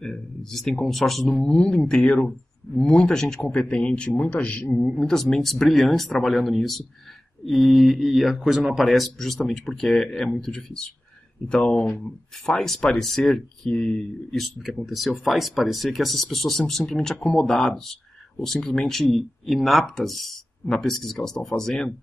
É, existem consórcios no mundo inteiro, muita gente competente, muita, muitas mentes brilhantes trabalhando nisso, e, e a coisa não aparece justamente porque é, é muito difícil. Então, faz parecer que isso que aconteceu faz parecer que essas pessoas são simplesmente acomodados ou simplesmente inaptas na pesquisa que elas estão fazendo.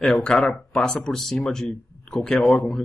É, o cara passa por cima de qualquer órgão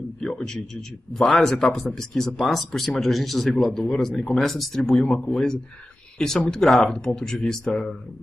de, de, de várias etapas na pesquisa, passa por cima de agências reguladoras né, e começa a distribuir uma coisa. Isso é muito grave do ponto de vista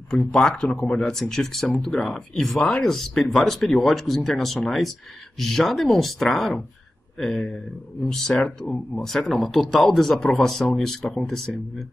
do impacto na comunidade científica, isso é muito grave. E várias, vários periódicos internacionais já demonstraram é, um certo, uma certa não, uma total desaprovação nisso que está acontecendo, né?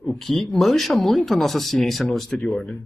O que mancha muito a nossa ciência no exterior, né?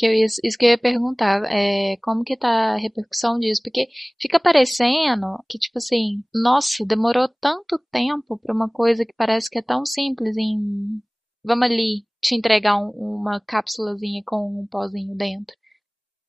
Que eu ia, isso que eu ia perguntar, é, como que tá a repercussão disso? Porque fica parecendo que, tipo assim, nossa, demorou tanto tempo pra uma coisa que parece que é tão simples em, vamos ali, te entregar um- uma cápsulazinha com um pozinho dentro.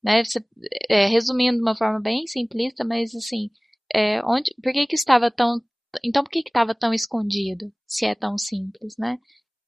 Né? Você- é, resumindo de uma forma bem simplista, mas assim, é, onde, por que que estava tão, então por que que estava tão escondido, se é tão simples, né?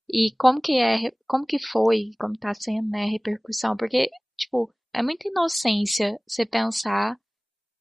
E como que é, como que foi, como tá sendo, né, a repercussão? Porque, tipo, é muita inocência você pensar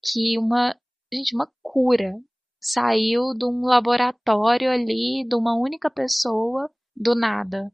que uma, gente, uma cura saiu de um laboratório ali, de uma única pessoa, do nada.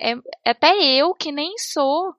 É, até eu, que nem sou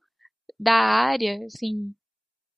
da área, assim,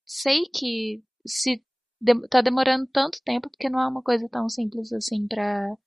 sei que se de- tá demorando tanto tempo, porque não é uma coisa tão simples assim para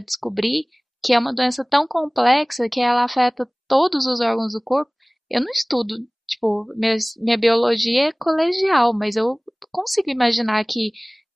descobrir que é uma doença tão complexa que ela afeta todos os órgãos do corpo. Eu não estudo, tipo, meus- minha biologia é colegial, mas eu consigo imaginar que,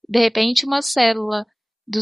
de repente, uma célula do,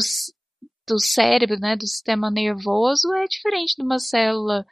do cérebro, né, do sistema nervoso é diferente de uma célula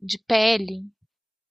de pele,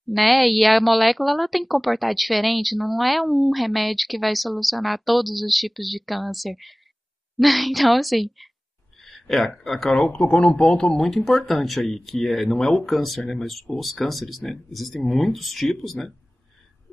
né? E a molécula ela tem que comportar diferente, não é um remédio que vai solucionar todos os tipos de câncer. Então, assim, É, a Carol tocou num ponto muito importante aí, que é, não é o câncer, né, mas os cânceres, né? Existem muitos tipos, né?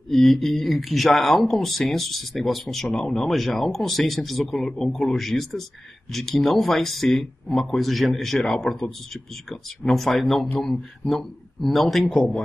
E, que já há um consenso, se esse negócio funcional ou não, mas já há um consenso entre os oncologistas de que não vai ser uma coisa geral para todos os tipos de câncer. Não faz, não, não, não, não tem como.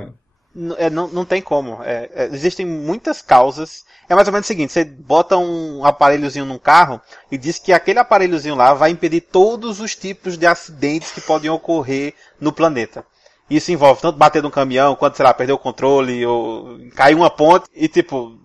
É. Não, não tem como. É, é, existem muitas causas. É mais ou menos o seguinte: você bota um aparelhozinho num carro e diz que aquele aparelhozinho lá vai impedir todos os tipos de acidentes que podem ocorrer no planeta. Isso envolve tanto bater num caminhão, quanto, sei lá, perder o controle, ou cair uma ponte. E, tipo,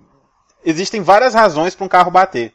existem várias razões para um carro bater.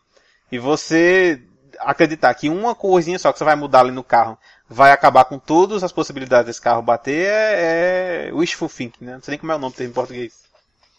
E você acreditar que uma coisinha só que você vai mudar ali no carro vai acabar com todas as possibilidades desse carro bater é, é wishful thinking, né? Não sei nem como é o nome dele em português.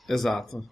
Exato.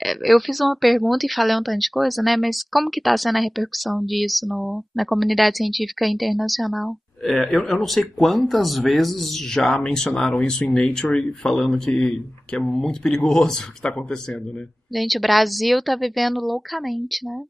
É, eu fiz uma pergunta e falei um tanto de coisa, né? Mas como que está sendo a repercussão disso no, na comunidade científica internacional? É, eu, eu, não sei quantas vezes já mencionaram isso em Nature, falando que, que é muito perigoso o que está acontecendo, né? Gente, o Brasil está vivendo loucamente, né?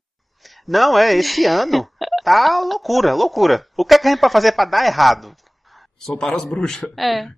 Não, é esse ano. Tá loucura, loucura. O que, é que a gente pode fazer para dar errado? Soltaram as bruxas. É.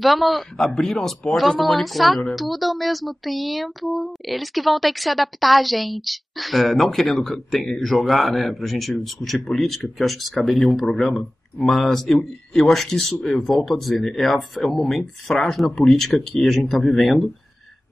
Vamos. Abriram as portas vamos do manicômio, né? tudo ao mesmo tempo. Eles que vão ter que se adaptar a gente. É, não querendo jogar, né, pra gente discutir política, porque eu acho que isso caberia um programa. Mas eu, eu acho que isso, eu volto a dizer, né, é, a, é um momento frágil na política que a gente está vivendo,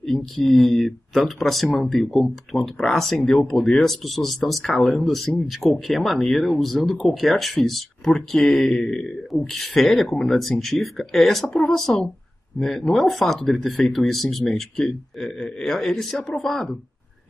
em que, tanto para se manter quanto para ascender o poder, as pessoas estão escalando assim de qualquer maneira, usando qualquer artifício. Porque o que fere a comunidade científica é essa aprovação. Né? Não é o fato dele ter feito isso simplesmente, porque é, é, é ele ser aprovado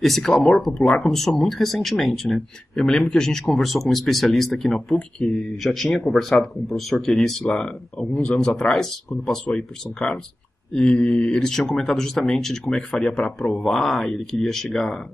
esse clamor popular começou muito recentemente, né? Eu me lembro que a gente conversou com um especialista aqui na PUC, que já tinha conversado com o professor Querice lá alguns anos atrás, quando passou aí por São Carlos. E eles tinham comentado justamente de como é que faria para aprovar, e ele queria chegar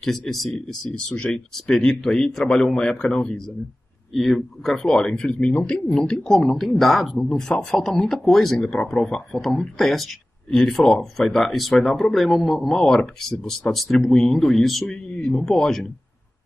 que esse, esse sujeito, esse perito aí, trabalhou uma época na Anvisa, né? E o cara falou, olha, infelizmente não tem, não tem como, não tem dados, não, não falta muita coisa ainda para aprovar, falta muito teste. E ele falou, ó, vai dar, isso vai dar um problema uma, uma hora, porque você está distribuindo isso e não pode, né?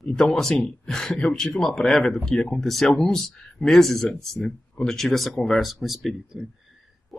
Então, assim, eu tive uma prévia do que ia acontecer alguns meses antes, né? Quando eu tive essa conversa com esse perito, né?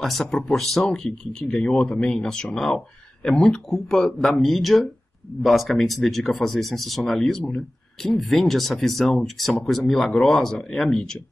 Essa proporção que, que, que ganhou também nacional é muito culpa da mídia, basicamente se dedica a fazer sensacionalismo, né? Quem vende essa visão de que isso é uma coisa milagrosa é a mídia,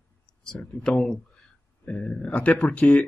certo? Então, é, até porque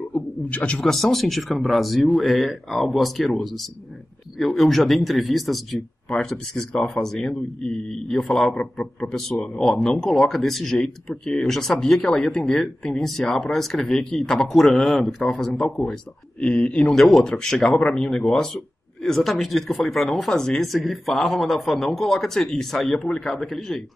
a divulgação científica no Brasil é algo asqueroso. Assim. Né? Eu, eu, já dei entrevistas de parte da pesquisa que estava fazendo e, e, eu falava para a pessoa, ó, não coloca desse jeito, porque eu já sabia que ela ia tender, tendenciar para escrever que estava curando, que estava fazendo tal coisa. E, e não deu outra. Chegava para mim o negócio, exatamente do jeito que eu falei para não fazer, você grifava, mandava falar, não coloca desse jeito. E saía publicado daquele jeito.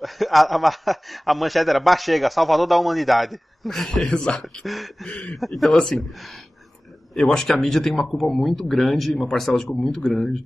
A, a, a manchete era Bachega, Salvador da Humanidade. Exato. Então, assim, eu acho que a mídia tem uma culpa muito grande, uma parcela de culpa muito grande,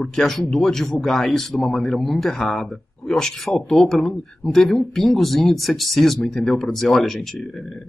porque ajudou a divulgar isso de uma maneira muito errada. Eu acho que faltou, pelo menos, não teve um pingozinho de ceticismo, entendeu? Para dizer, olha, gente, é,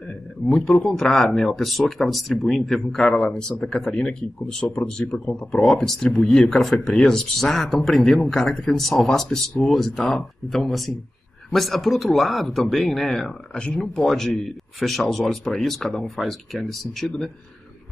é, muito pelo contrário, né? A pessoa que estava distribuindo, teve um cara lá em Santa Catarina que começou a produzir por conta própria, distribuir, e o cara foi preso, as pessoas, ah, estão prendendo um cara que está querendo salvar as pessoas e tal. Então, assim, mas, ah, por outro lado, também, né, a gente não pode fechar os olhos para isso, cada um faz o que quer nesse sentido, né?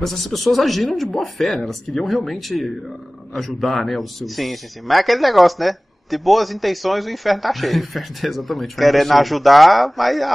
Mas essas pessoas agiram de boa fé, né? Elas queriam realmente ah, ajudar, né, os seus... Sim, sim, sim. Mas é aquele negócio, né? De boas intenções o inferno tá cheio. inferno, exatamente. Querendo ajudar, mas... É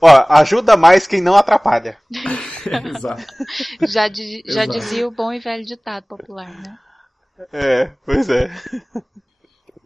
ó, ajuda mais quem não atrapalha. Exato. Já, di... já Exato. dizia o bom e velho ditado popular, né? É, pois é.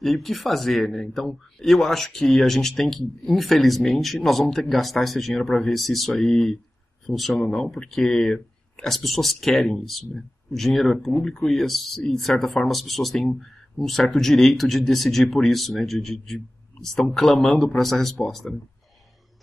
E aí, o que fazer, né? Então, eu acho que a gente tem que, infelizmente, nós vamos ter que gastar esse dinheiro para ver se isso aí funciona ou não, porque as pessoas querem isso, né? O dinheiro é público e, e de certa forma, as pessoas têm um certo direito de decidir por isso, né? De, de, de estão clamando por essa resposta, né?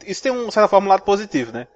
Isso tem um, certa forma, um lado positivo, né?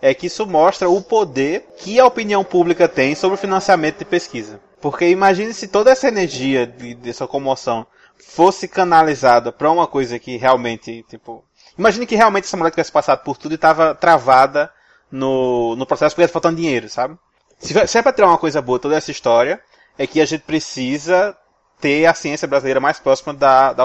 É que isso mostra o poder que a opinião pública tem sobre o financiamento de pesquisa. Porque imagine se toda essa energia de, dessa comoção fosse canalizada para uma coisa que realmente, tipo. Imagine que realmente essa mulher tivesse passado por tudo e estava travada no, no processo porque faltando dinheiro, sabe? Se, se é para tirar uma coisa boa toda essa história, é que a gente precisa ter a ciência brasileira mais próxima da, da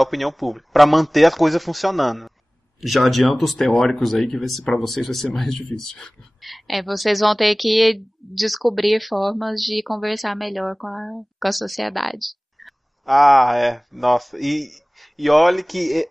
opinião pública, para manter a coisa funcionando. Já adianta os teóricos aí que pra vocês vai ser mais difícil. É, vocês vão ter que descobrir formas de conversar melhor com a, com a sociedade. Ah, é. Nossa. E, e olhe que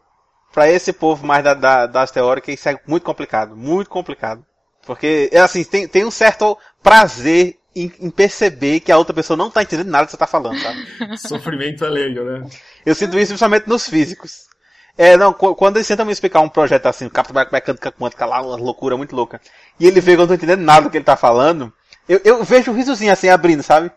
pra esse povo mais da, da- das teóricas isso é muito complicado. Muito complicado. Porque, é assim, tem, tem um certo prazer em, em perceber que a outra pessoa não tá entendendo nada que você tá falando, sabe? Sofrimento alheio, né? Eu sinto isso principalmente nos físicos. É, não, qu- quando eles tentam me explicar um projeto assim, o com mecânica quântica lá, uma loucura muito louca, e ele vê que eu não tô entendendo nada do que ele tá falando, eu, eu vejo um risozinho assim abrindo, sabe?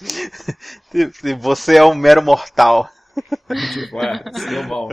Você é um mero mortal. tipo, é, mal.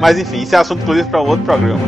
Mas enfim, isso é assunto inclusive para outro programa.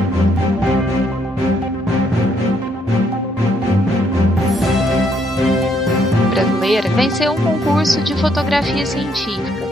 Brasileira venceu um concurso de fotografia científica.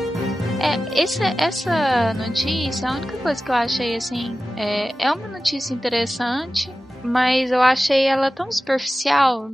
É, essa, essa notícia, a única coisa que eu achei assim, é, é uma notícia interessante, mas eu achei ela tão superficial.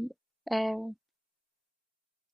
é,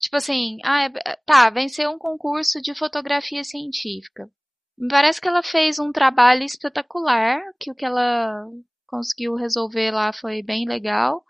tipo assim, ah, é- tá, venceu um concurso de fotografia científica. Me parece que ela fez um trabalho espetacular, que o que ela conseguiu resolver lá foi bem legal.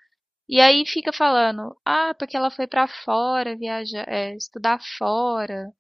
E aí fica falando, ah, porque ela foi pra fora, viajar, é, estudar fora.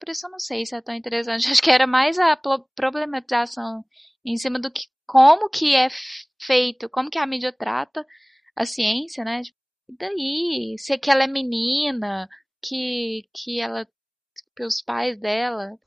Por isso eu não sei se é tão interessante. Acho que era mais a problematização em cima do que como que é feito, como que a mídia trata a ciência, né? Tipo, E daí, se que ela é menina, que que ela que os pais dela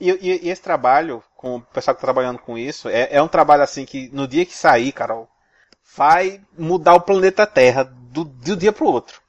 E, e- e esse trabalho, com o pessoal que tá trabalhando com isso, é, é um trabalho assim que no dia que sair, Carol, vai mudar o planeta Terra do, do dia pro outro.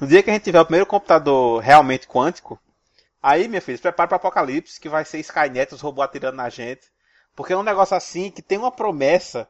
No dia que a gente tiver o primeiro computador realmente quântico, aí, minha filha, se prepara para apocalipse, que vai ser Skynet, os robôs atirando na gente. Porque é um negócio assim que tem uma promessa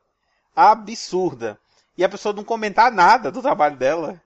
absurda. E a pessoa não comentar nada do trabalho dela.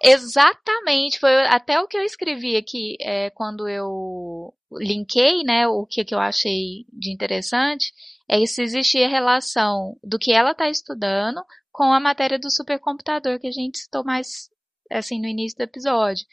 Exatamente, foi até o que eu escrevi aqui é, quando eu linkei, né, o que, que eu achei de interessante, é se existia relação do que ela está estudando com a matéria do supercomputador que a gente citou mais assim no início do episódio,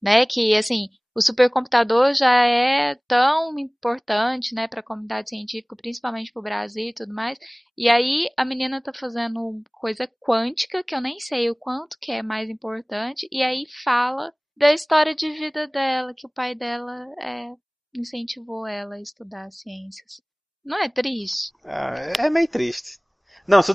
né, que assim o supercomputador já é tão importante, né, para a comunidade científica, principalmente para o Brasil e tudo mais. E aí a menina tá fazendo coisa quântica, que eu nem sei o quanto que é mais importante, e aí fala da história de vida dela, que o pai dela é, incentivou ela a estudar ciências. Não é triste? Ah, É meio triste. Não, se o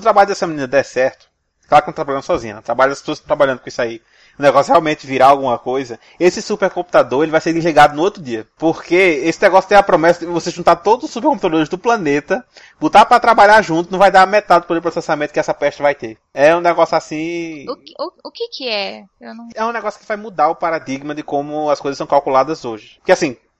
trabalho dessa menina der certo, claro que não tá trabalhando sozinha, ela trabalha as pessoas trabalhando com isso aí. O negócio realmente virar alguma coisa, esse supercomputador ele vai ser desligado no outro dia. Porque esse negócio tem a promessa de você juntar todos os supercomputadores do planeta, botar para trabalhar junto, não vai dar metade do poder de processamento que essa peste vai ter. É um negócio assim. O, que- o, o que que é? Não... É um negócio que vai mudar o paradigma de como as coisas são calculadas hoje. Porque assim,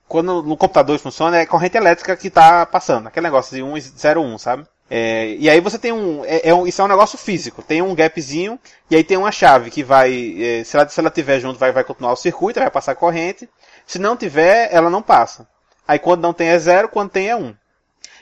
quando no computador funciona, é corrente elétrica que tá passando. Aquele negócio de 1 e 0, 1, sabe? É, e aí você tem um, é, é um- Isso é um negócio físico. Tem um gapzinho, e aí tem uma chave que vai. é, se, ela, se ela tiver junto, vai, vai continuar o circuito, vai passar corrente. Se não tiver, ela não passa. Aí quando não tem é zero, quando tem é 1.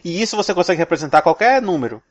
E isso você consegue representar qualquer número.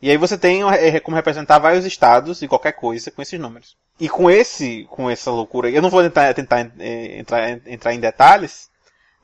E aí você tem é, como representar vários estados de qualquer coisa com esses números. E com esse, com essa loucura, eu não vou tentar, tentar é, entrar, entrar em detalhes,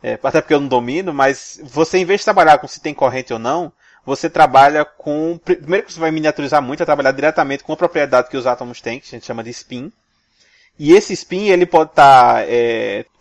é, até porque eu não domino, mas você em vez de trabalhar com se tem corrente ou não, você trabalha com, primeiro que você vai miniaturizar muito, é trabalhar diretamente com a propriedade que os átomos têm, que a gente chama de spin. E esse spin ele pode estar,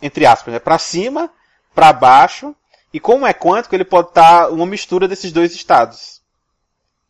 entre aspas, né, para cima, para baixo, e como é quântico, ele pode estar uma mistura desses dois estados.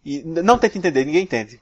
E não tenta entender, ninguém entende.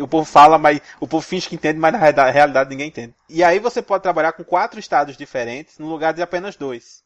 O povo fala, mas o povo finge que entende, mas na realidade ninguém entende. E aí você pode trabalhar com quatro estados diferentes no lugar de apenas dois.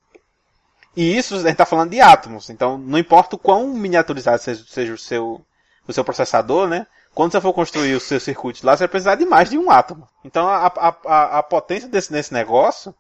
E isso a gente está falando de átomos. Então não importa o quão miniaturizado seja, seja o, seu, o seu processador, né? Quando você for construir os seus circuitos lá, você vai precisar de mais de um átomo. Então a, a, a, a potência desse, desse negócio,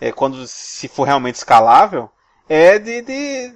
é, quando se for realmente escalável, é de, de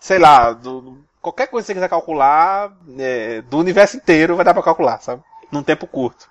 sei lá, do, qualquer coisa que você quiser calcular, é, do universo inteiro vai dar para calcular, sabe? Num tempo curto.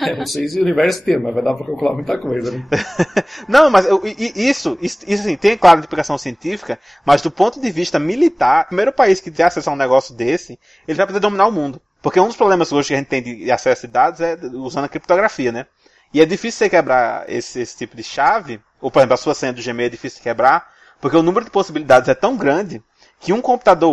É, não sei se o universo inteiro, mas vai dar pra calcular muita coisa, né? Não, mas eu- isso, isso, isso assim, tem claro implicação científica, mas do ponto de vista militar, o primeiro país que tem acesso a um negócio desse, ele vai poder dominar o mundo. Porque um dos problemas hoje que a gente tem de acesso de dados é usando a criptografia, né? E é difícil você quebrar esse, esse tipo de chave, ou por exemplo, a sua senha do Gmail é difícil de quebrar, porque o número de possibilidades é tão grande que um computador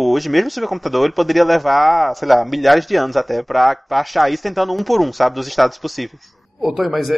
hoje, mesmo supercomputador, ele poderia levar, sei lá, milhares de anos até pra achar isso tentando um por um, sabe, dos estados possíveis. Ô, Tony, mas é,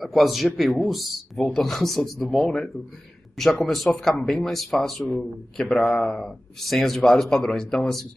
é- com as GPUs, voltando ao Santos Dumont, né? Já começou a ficar bem mais fácil quebrar senhas de vários padrões. Então, assim,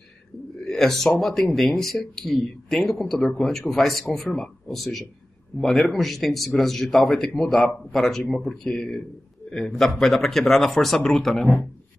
é só uma tendência que, tendo computador quântico, vai se confirmar. Ou seja, a maneira como a gente tem de segurança digital vai ter que mudar o paradigma, porque é, vai dar para quebrar na força bruta, né?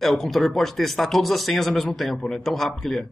É, o computador pode testar todas as senhas ao mesmo tempo, né? Tão rápido que ele é.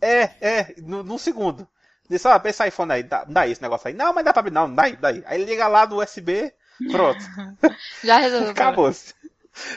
É, é, no- num segundo. Disse, ó, esse iPhone aí, dá, dá esse negócio aí. Não, mas dá pra abrir, não, dá aí, dá aí. Aí ele liga lá do USB, pronto. Já resolveu. Acabou-se.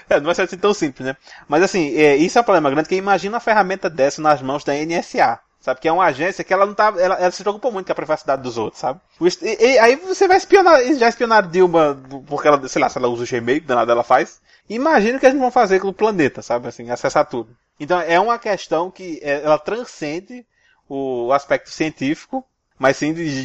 É, não vai ser assim tão simples, né? Mas assim, é, isso é um problema grande, que imagina uma ferramenta dessa nas mãos da NSA. Sabe? Que é uma agência que ela não tá. Ela, ela se preocupa muito com a privacidade dos outros, sabe? E, e- aí você vai espionar. eles Já espionaram Dilma porque ela, sei lá, se ela usa o Gmail, danada ela faz. Imagina o que eles vão fazer com o planeta, sabe? Assim, acessar tudo. Então é uma questão que é, ela transcende o aspecto científico, mas sim de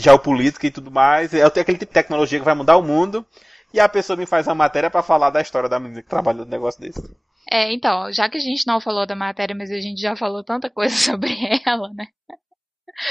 geopolítica e tudo mais. É aquele tipo de tecnologia que vai mudar o mundo. E a pessoa me faz uma matéria pra falar da história da menina que trabalha no negócio desse. É, então, já que a gente não falou da matéria, mas a gente já falou tanta coisa sobre ela, né?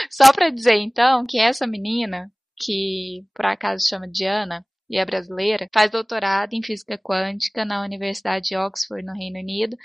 Só pra dizer, então, que essa menina, que por acaso chama Diana, e é brasileira, faz doutorado em física quântica na Universidade de Oxford, no Reino Unido.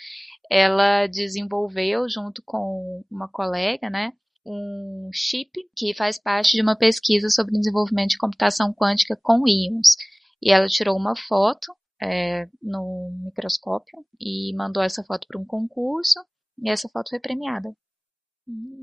Ela desenvolveu, junto com uma colega, né, um chip que faz parte de uma pesquisa sobre desenvolvimento de computação quântica com íons. E ela tirou uma foto é, no microscópio e mandou essa foto para um concurso e essa foto foi premiada.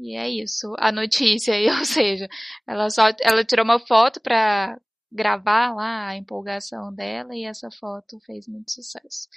E é isso, a notícia, ou seja, ela só ela tirou uma foto para gravar lá a empolgação dela e essa foto fez muito sucesso.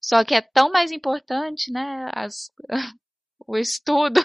Só que é tão mais importante, né, as, o estudo.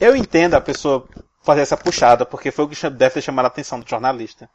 Eu entendo a pessoa fazer essa puxada, porque foi o que deve ter chamado a atenção do jornalista.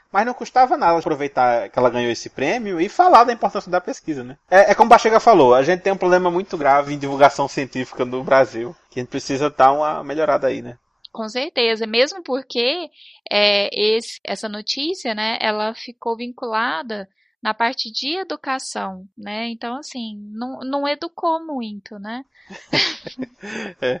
Mas não custava nada aproveitar que ela ganhou esse prêmio e falar da importância da pesquisa, né? É, é como o Bachega falou, a gente tem um problema muito grave em divulgação científica no Brasil, que a gente precisa dar uma melhorada aí, né? Com certeza, mesmo porque é, esse, essa notícia, né, ela ficou vinculada na parte de educação, né? Então, assim, não, não educou muito, né? É.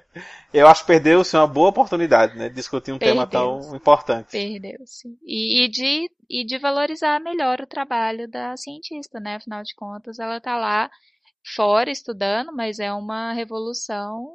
Eu acho que perdeu-se uma boa oportunidade, né? De discutir um tema tão importante. Perdeu-se. E, e, de, e de valorizar melhor o trabalho da cientista, né? Afinal de contas, ela tá lá fora estudando, mas é uma revolução.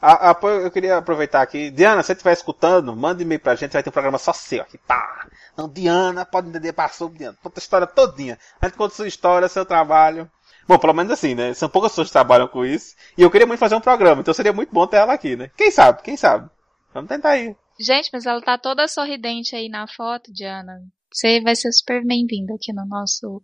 A, a- eu queria aproveitar aqui. Diana, se você estiver escutando, manda e-mail pra gente, vai ter um programa só seu aqui. Pá! Não, Diana, pode entender, passou, Diana. Conta a história todinha. A gente conta sua história, seu trabalho. Bom, pelo menos assim, né? São poucas pessoas que trabalham com isso. E eu queria muito fazer um programa, então seria muito bom ter ela aqui, né? Quem sabe, quem sabe? Vamos tentar aí. Gente, mas ela tá toda sorridente aí na foto, Diana. Você vai ser super bem-vinda aqui no nosso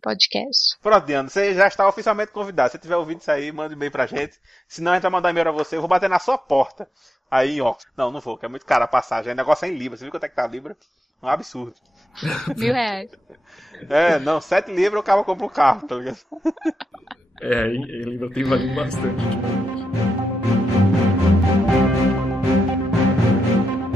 podcast. Pronto, Diana, você já está oficialmente convidado. Se você tiver ouvido isso aí, manda um e-mail pra gente. Senão a gente vai mandar e-mail pra você. Eu vou bater na sua porta. Aí Oxford. Não, não vou, que é muito caro a passagem. O negócio é em Libra. Você viu quanto é que tá a Libra? Um absurdo. Mil reais. É, não, 7 libras o cara compra um carro, tá ligado? É, em em Libra tem valido bastante.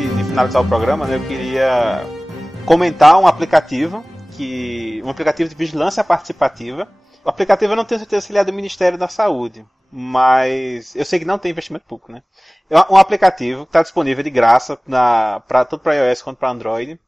De, de- finalizar o programa, né, eu queria comentar um aplicativo que. um aplicativo de vigilância participativa. O aplicativo eu não tenho certeza se ele é do Ministério da Saúde, mas eu sei que não tem investimento público, né? É um aplicativo que está disponível de graça na, tanto para iOS quanto para Android,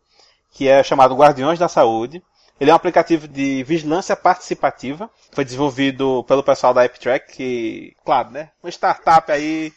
que é chamado Guardiões da Saúde. Ele é um aplicativo de vigilância participativa. Foi desenvolvido pelo pessoal da AppTrack, que, claro, né? Uma startup aí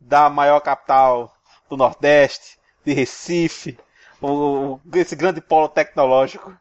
da maior capital do Nordeste, de Recife, o, esse grande polo tecnológico.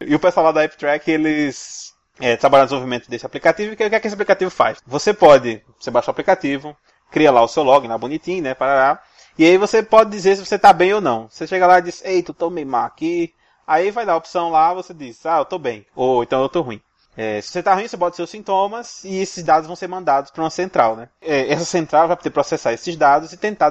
E o pessoal lá da AppTrack, eles é, trabalham no desenvolvimento desse aplicativo. E o que é que esse aplicativo faz? Você pode, você baixa o aplicativo, cria lá o seu login, lá bonitinho, né? Parará, e aí você pode dizer se você tá bem ou não. Você chega lá e diz, ei, tu tô meio mal aqui. Aí vai dar a opção lá, você diz, ah, eu tô bem. Ou então eu tô ruim. É, se você tá ruim, você bota seus sintomas e esses dados vão ser mandados para uma central, né? É, essa central vai poder processar esses dados e tentar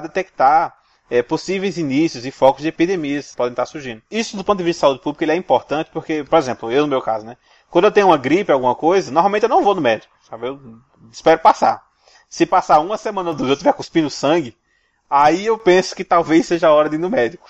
detectar é, possíveis inícios e focos de epidemias que podem estar surgindo. Isso do ponto de vista de saúde pública é importante porque, por exemplo, eu no meu caso, né? Quando eu tenho uma gripe, alguma coisa, normalmente eu não vou no médico, sabe? Eu espero passar. Se passar uma semana ou duas eu estiver cuspindo sangue, aí eu penso que talvez seja a hora de ir no médico.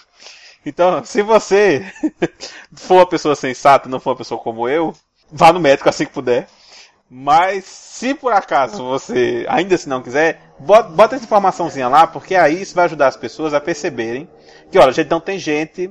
Então, se você for uma pessoa sensata, não for uma pessoa como eu, vá no médico assim que puder. Mas se por acaso você ainda se não quiser, bota, essa informaçãozinha lá, porque aí isso vai ajudar as pessoas a perceberem que, olha, a gente não tem gente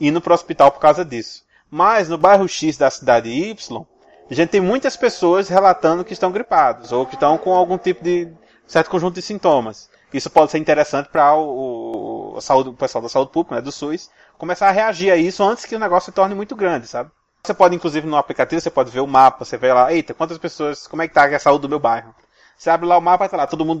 indo pro hospital por causa disso. Mas no bairro X da cidade Y, a gente tem muitas pessoas relatando que estão gripados ou que estão com algum tipo de certo conjunto de sintomas. Isso pode ser interessante para o, o, saúde, o pessoal da saúde pública, né, do SUS, começar a reagir a isso antes que o negócio se torne muito grande, sabe? Você pode, inclusive, no aplicativo, você pode ver o mapa, você vê lá, eita, quantas pessoas, como é que tá a saúde do meu bairro? Você abre lá o mapa e tá lá, todo mundo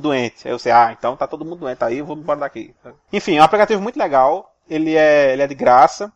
doente. Aí você, ah, então tá todo mundo doente, aí eu vou embora daqui. Enfim, é um aplicativo muito legal, ele é, ele é de graça.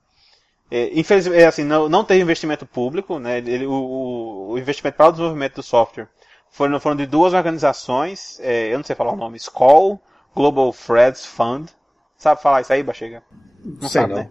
É, infelizmente, é assim, não, não teve investimento público, né? Ele, o, o investimento para o desenvolvimento do software foram, foram de duas organizações, é, eu não sei falar o nome, Skoll Global Threads Fund. Sabe falar isso aí, Bachega? Não sei sabe, não. Né?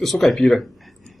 Eu sou caipira.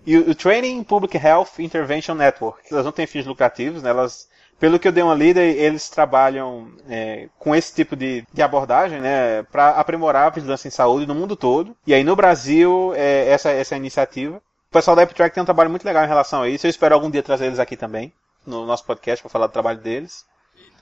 E o, o Training Public Health Intervention Network. Elas não têm fins lucrativos, né? Elas, pelo que eu dei uma lida, eles trabalham é, com esse tipo de, de abordagem, né? Para aprimorar a vigilância em saúde no mundo todo. E aí no Brasil, é, essa, essa iniciativa. O pessoal da AppTrack tem um trabalho muito legal em relação a isso. Eu espero algum dia trazer eles aqui também, no nosso podcast, para falar do trabalho deles.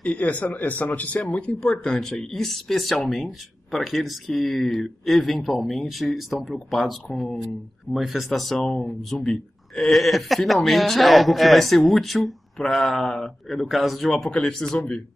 E essa, essa notícia é muito importante aí, especialmente para aqueles que eventualmente estão preocupados com uma infestação zumbi. É, é finalmente é, algo que é. vai ser útil para no caso de um apocalipse zumbi.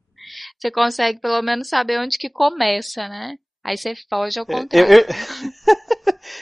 Você consegue pelo menos saber onde que começa, né? Aí você foge ao contrário. Eu, eu,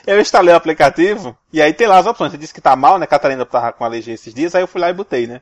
eu, instalei o aplicativo e aí tem lá as opções. Você disse que tá mal, né? Catarina tava com alergia esses dias, aí eu fui lá e botei, né?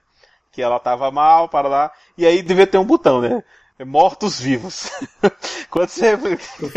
Que ela tava mal, para lá. E aí devia ter um botão, né? mortos-vivos. Quando você.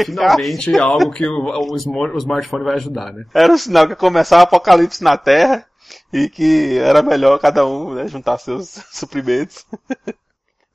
Finalmente algo que o, o, o, smartphone vai ajudar, né? Era um sinal que ia começar o apocalipse na Terra e que era melhor cada um né, juntar seus suprimentos.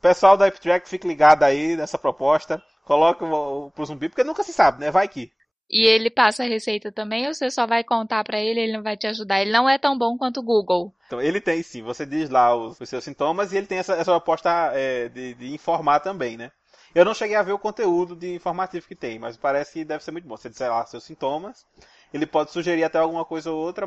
Pessoal da AppTrack, fique ligado aí nessa proposta. Coloque o, pro zumbi, porque nunca se sabe, né? Vai que. E ele passa a receita também ou você só vai contar para ele ele não vai te ajudar? Ele não é tão bom quanto o Google. Então, ele tem sim. Você diz lá os, os seus sintomas e ele tem essa, essa proposta é, de, de, informar também, né? Eu não cheguei a ver o conteúdo de informativo que tem, mas parece que deve ser muito bom. Você disser lá seus sintomas, ele pode sugerir até alguma coisa ou outra,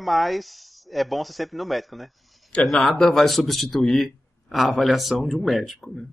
mas é bom ser sempre no médico, né? É, nada vai substituir a avaliação de um médico, né?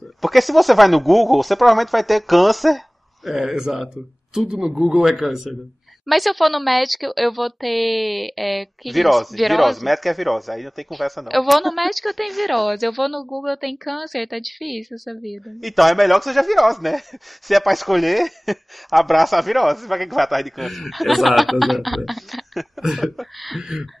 Porque se você vai no Google, você provavelmente vai ter câncer. É, exato tudo no Google é câncer. Né? Mas se eu for no médico, eu vou ter. É, virose, virose, virose. Médico é virose, aí não tem conversa não. Eu vou no médico, eu tenho virose. Eu vou no Google, eu tenho câncer, tá difícil essa vida. Então é melhor que seja virose, né? Se é pra escolher, abraça a virose. Pra quem vai atrás de câncer? Exato, exato.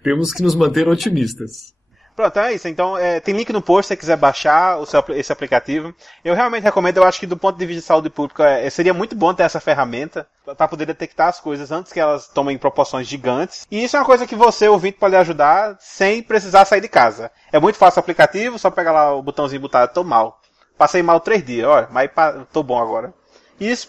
Temos que nos manter otimistas. Pronto, então é isso. Então, é, tem link no post se você quiser baixar seu, esse aplicativo. Eu realmente recomendo, eu acho que do ponto de vista de saúde pública, é, seria muito bom ter essa ferramenta para poder detectar as coisas antes que elas tomem proporções gigantes. E isso é uma coisa que você, ouvinte, pode ajudar sem precisar sair de casa. É muito fácil o aplicativo, só pegar lá o botãozinho e botar, tô mal. Passei mal três dias, olha, mas tô bom agora. E isso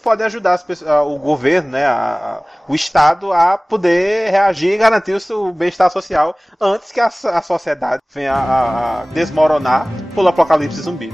pode ajudar pessoas, o governo, né, a, o Estado, a poder reagir e garantir o seu bem-estar social antes que a, a sociedade venha a, a desmoronar pelo apocalipse zumbi.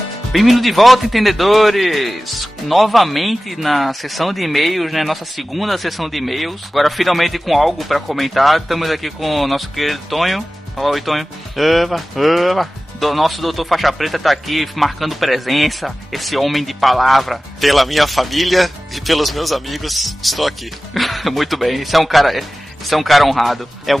Bem-vindo de volta, entendedores! Novamente na sessão de e-mails, né? Nossa segunda sessão de e-mails. Agora finalmente com algo para comentar. Estamos aqui com o nosso querido Tonho. Olá, oi, Tonho. Eva, eva. Do nosso doutor Faixa Preta tá aqui marcando presença, esse homem de palavra. Pela minha família e pelos meus amigos, estou aqui. Muito bem, isso é um cara. Isso é um cara honrado. É um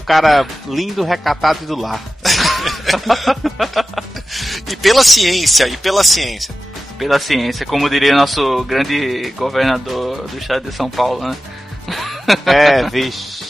cara lindo, recatado e do lar. e pela ciência, e pela ciência. Pela ciência, como diria nosso grande governador do estado de São Paulo, né? É, vixe.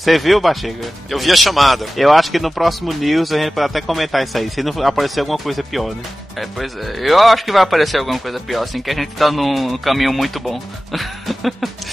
Você viu, Bachega? Eu vi a chamada. Eu acho que no próximo news a gente pode até comentar isso aí, se não aparecer alguma coisa pior, né? É, pois é. Eu acho que vai aparecer alguma coisa pior, assim, que a gente tá num caminho muito bom.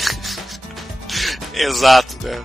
Exato, né?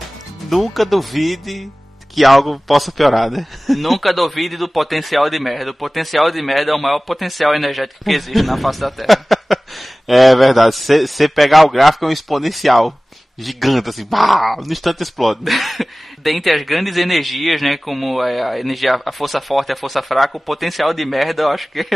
Nunca duvide que algo possa piorar, né? Nunca duvide do potencial de merda. O potencial de merda é o maior potencial energético que existe na face da Terra. É verdade. Se você pegar o gráfico é um exponencial. gigante, assim, bah, no instante explode. Dentre as grandes energias, né, como a a energia, a força forte e a força fraca, o potencial de merda eu acho que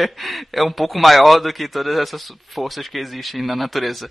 é um pouco maior do que todas essas forças que existem na natureza.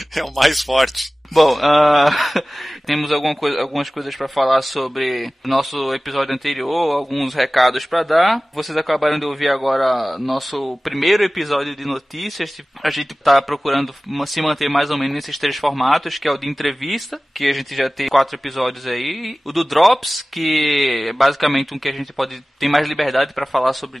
É o mais forte. Bom, ah, temos alguma coisa, algumas coisas para falar sobre o nosso episódio anterior, alguns recados para dar. Vocês acabaram de ouvir agora nosso primeiro episódio de notícias. A gente está procurando se manter mais ou menos nesses três formatos, que é o de entrevista, que a gente já tem quatro episódios aí, o do Drops, que é basicamente um que a gente pode ter mais liberdade para falar sobre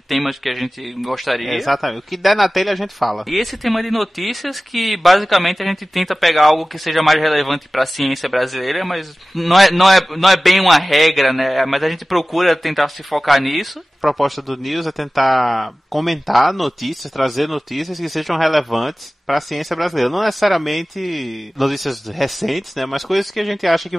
temas que a gente gostaria. É, exatamente. O que der na telha a gente fala. E esse tema de notícias que basicamente a gente tenta pegar algo que seja mais relevante para a ciência brasileira, mas não é, não, é, não é bem uma regra, né? Mas a gente procura tentar se focar nisso. A proposta do News é tentar comentar notícias, trazer notícias que sejam relevantes para a ciência brasileira. Não necessariamente notícias recentes, né? Mas coisas que a gente acha que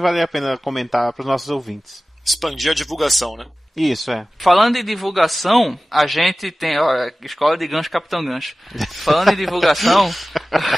vale a pena comentar para os nossos ouvintes. Expandir a divulgação, né? Isso, é. Falando em divulgação, a gente tem. Ó, Escola de Gancho, Capitão Gancho. Falando em divulgação,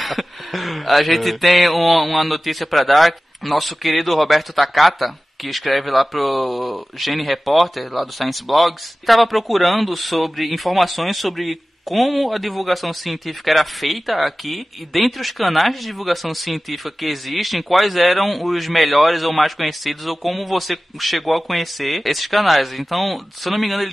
a gente tem uma, uma notícia para dar. Nosso querido Roberto Takata, que escreve lá pro Gene Reporter, lá do Science Blogs, estava procurando sobre informações sobre como a divulgação científica era feita aqui e dentre os canais de divulgação científica que existem, quais eram os melhores ou mais conhecidos ou como você chegou a conhecer esses canais. Então, se eu não me engano, ele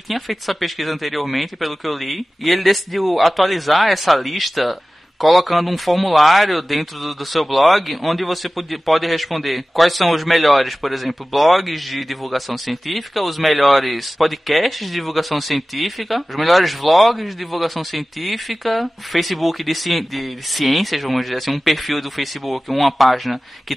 tinha feito essa pesquisa anteriormente, pelo que eu li, e ele decidiu atualizar essa lista colocando um formulário dentro do, do seu blog, onde você pode, pode responder quais são os melhores, por exemplo, blogs de divulgação científica, os melhores podcasts de divulgação científica, os melhores vlogs de divulgação científica, Facebook de, ci- de, de ciências, vamos dizer assim, um perfil do Facebook, uma página que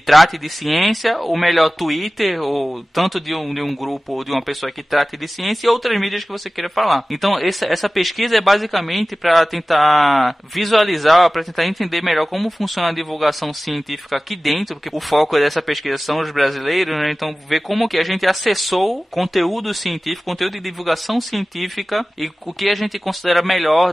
trate de ciência, o melhor Twitter, ou tanto de um, de um grupo ou de uma pessoa que trate de ciência e outras mídias que você queira falar. Então, essa, essa pesquisa é basicamente para tentar visualizar, para tentar entender melhor como funciona a divulgação científica aqui dentro, porque o foco dessa pesquisa são os brasileiros, né? Então, ver como que a gente acessou conteúdo científico, conteúdo de divulgação científica e o que a gente considera melhor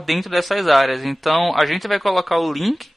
dentro dessas áreas. Então, a gente vai colocar o link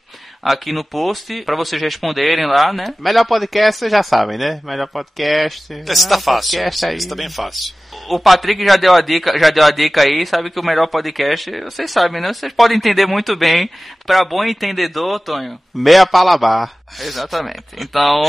aqui no post para vocês responderem lá, né? Melhor podcast, vocês já sabem, né? Melhor podcast. Esse tá fácil. podcast aí. Esse tá bem fácil. O Patrick já deu a dica, já deu a dica aí, sabe que o melhor podcast, vocês sabem, né? Vocês podem entender muito bem. Para bom entendedor, Tonho. Meia palabar. Exatamente. Então,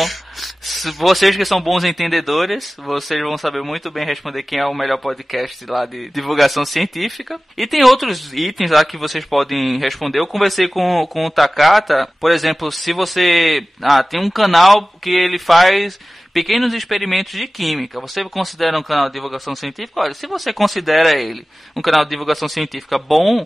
vocês que são bons entendedores, vocês vão saber muito bem responder quem é o melhor podcast lá de divulgação científica. E tem outros itens lá que vocês podem responder. Eu conversei com, com o Takata, por exemplo, se você ah, tem um canal que ele faz pequenos experimentos de química. Você considera um canal de divulgação científica? Olha, se você considera ele um canal de divulgação científica bom,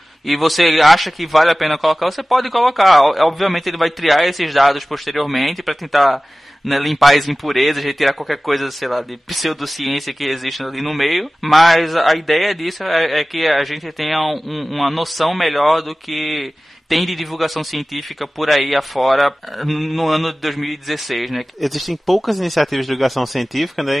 e você acha que vale a pena colocar, você pode colocar. Obviamente ele vai triar esses dados posteriormente para tentar né, limpar as impurezas, retirar qualquer coisa, sei lá, de pseudociência que existe ali no meio. Mas a ideia disso é, é que a gente tenha um- uma noção melhor do que tem de divulgação científica por aí afora eh, no ano de 2016, né? Existem poucas iniciativas de divulgação científica, né?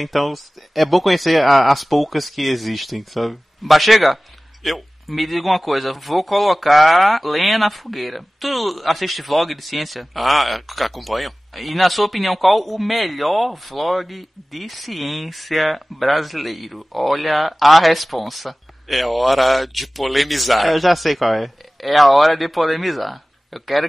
Então é bom conhecer a- as poucas que existem, sabe? Bachega, Eu. me diga uma coisa, vou colocar lenha na fogueira. Tu assiste vlog de ciência? Ah, ac- acompanho. E na sua opinião, qual o melhor vlog de ciência brasileiro? Olha a responsa. É hora de polemizar. Eu já sei qual é. É a hora de polemizar. Eu quero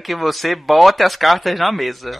que você bote as cartas na mesa.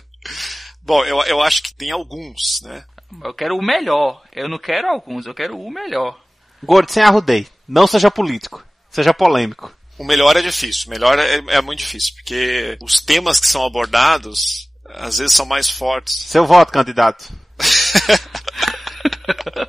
Bom, eu, eu acho que tem alguns, né? Eu quero o melhor. Eu não quero alguns, eu quero o melhor. Gordo, sem arrudei. Não seja político. Seja polêmico. O melhor é difícil. O melhor é, é muito difícil, porque os temas que são abordados às vezes são mais fortes. Seu voto, candidato.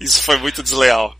Isso foi muito desleal.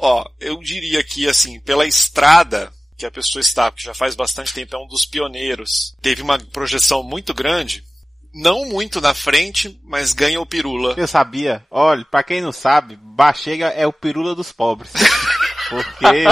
Ó, eu diria que, assim, pela estrada que a pessoa está, que já faz bastante tempo, é um dos pioneiros. Teve uma projeção muito grande. Não muito na frente, mas ganha o pirula. Eu sabia. Olha, pra quem não sabe, Bachega é o pirula dos pobres. Porque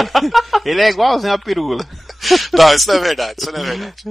ele é igualzinho a pirula. Não, isso não é verdade, isso não é verdade.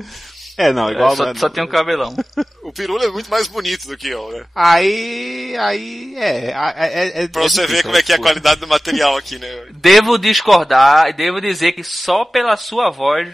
É, não, igual... É, só, só tem um cabelão. O pirula é muito mais bonito do que eu, né? Aí, aí, é, é, é, é Pra você ver como é que é a qualidade do material aqui, né? Devo discordar e devo dizer que só pela sua voz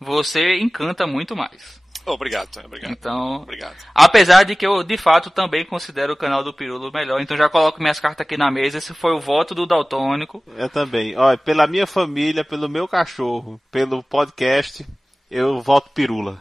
você encanta muito mais. Obrigado, obrigado. Então, Obrigado. apesar de que eu, de fato, também considero o canal do Pirulo melhor, então já coloco minhas cartas aqui na mesa. Esse foi o voto do Daltônico. Eu também. Olha, pela minha família, pelo meu cachorro, pelo podcast, eu voto pirula.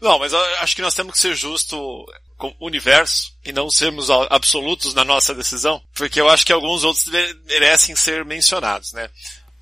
Não, mas eu acho que nós temos que ser justo com o universo e não sermos absolutos na nossa decisão, porque eu acho que alguns outros mere- merecem ser mencionados, né?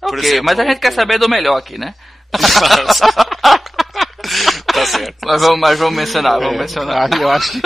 Por Ok, exemplo, mas a gente quer o- saber do melhor aqui, né? tá certo. Mas vamos, mas vamos mencionar, vamos mencionar. Ah, eu acho que.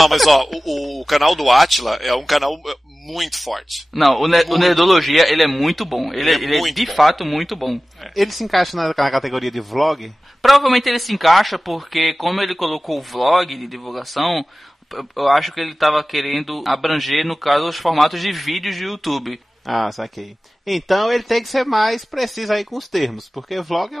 Não, mas ó, o, o canal do Atila é um canal eh, muito forte. Não, o, ne o Muito. Nerdologia, ele é muito bom. Ele, Ele é ele é muito de bom. fato muito bom. Ele se encaixa na, na categoria de vlog? Provavelmente ele se encaixa porque, como ele colocou o vlog de divulgação, eu- eu acho que ele estava querendo abranger, no caso, os formatos de vídeos de YouTube. Ah, saquei. Então ele tem que ser mais preciso aí com os termos, porque vlog é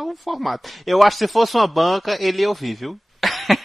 um formato. Eu acho que se fosse uma banca, ele ia ouvir, viu?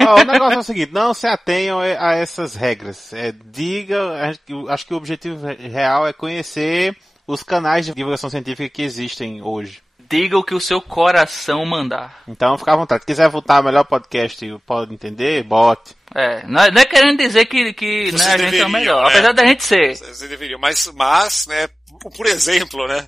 Ó, o negócio é o seguinte, não se atenham a essas regras. É, diga, acho que- o objetivo real é conhecer os canais de divulgação científica que existem hoje. Diga o que o seu coração mandar. Então fica à vontade. Se quiser votar melhor podcast, pode entender, bote. É, não é, não é querendo dizer que, que né, Vocês a gente é o deveriam, melhor. né? Apesar da gente ser. Você deveria, mas, mas, né, por exemplo, né,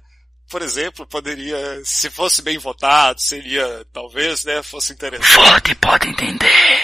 por exemplo, poderia, se fosse bem votado, seria, talvez, né, fosse interessante. Vote pode entender.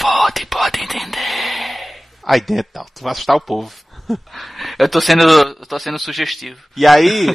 Vote pode entender. Aí dentro, não, tu vai assustar o povo. Eu tô sendo, eu tô sendo sugestivo. E aí,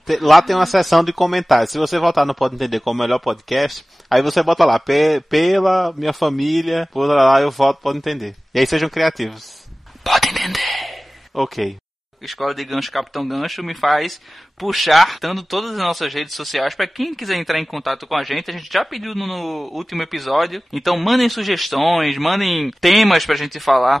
lá tem uma seção de comentários. Se você votar no Pode Entender como melhor podcast, aí você bota lá, "Pe- pela minha família, por lá eu voto Pode Entender. E aí sejam criativos. Pode entender. Ok. Escola de Gancho Capitão Gancho me faz puxar, dando todas as nossas redes sociais para quem quiser entrar em contato com a gente. A gente já pediu no, no último episódio. Então mandem sugestões, mandem temas pra gente falar,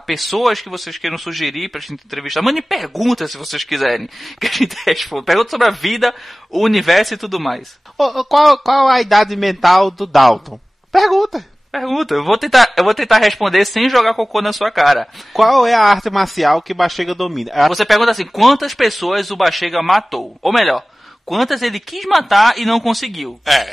pessoas que vocês queiram sugerir pra gente entrevistar. Mandem perguntas se vocês quiserem, que a gente responda. Perguntas sobre a vida, o universo e tudo mais. Qual, qual a idade mental do Dalton? Pergunta. Pergunta, eu vou tentar, eu vou tentar responder sem jogar cocô na sua cara. Qual é a arte marcial que Bachega domina? A- Você pergunta assim, quantas pessoas o Bachega matou? Ou melhor, quantas ele quis matar e não conseguiu? É,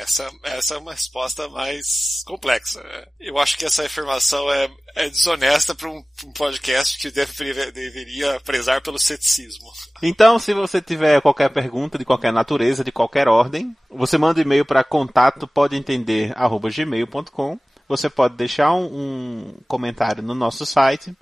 essa, essa é uma resposta mais complexa. Eu acho que essa afirmação é, é desonesta para um, pra um podcast que deve, deveria prezar pelo ceticismo. Então, se você tiver qualquer pergunta de qualquer natureza, de qualquer ordem, você manda e-mail para contato podeentender@gmail.com. Você pode deixar um, um comentário no nosso site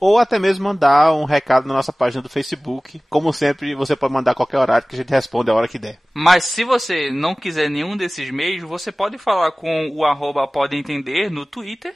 ou até mesmo mandar um recado na nossa página do Facebook. Como sempre, você pode mandar a qualquer horário que a gente responde a hora que der. Mas se você não quiser nenhum desses meios, você pode falar com o arroba pode entender no Twitter,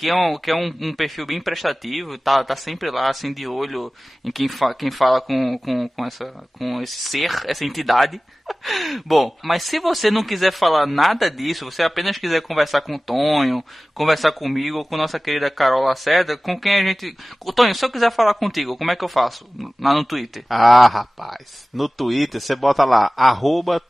que é um, que é um, um perfil bem prestativo, tá, tá sempre lá, assim, de olho em quem, fa quem fala com, com, com, essa, com esse ser, essa entidade. Bom, mas se você não quiser falar nada disso, você apenas quiser conversar com o Tonho, conversar comigo ou com nossa querida Carol Lacerda, com quem a gente... Tonho, se eu quiser falar contigo, como é que eu faço? Lá no Twitter. Ah, rapaz. No Twitter, você bota lá, arroba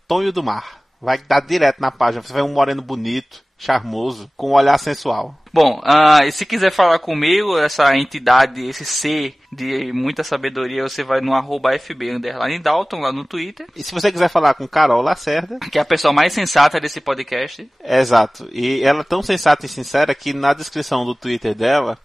Tonho do Mar. Vai dar direto na página. Você vai um moreno bonito, charmoso, com um olhar sensual. Bom, ah, e se quiser falar comigo, essa entidade, esse ser de muita sabedoria, você vai no arroba FB underline Dalton lá no Twitter, E se você quiser falar com Carol Lacerda, que é a pessoa mais sensata desse podcast. Exato. E ela é tão sensata e sincera que na descrição do Twitter dela,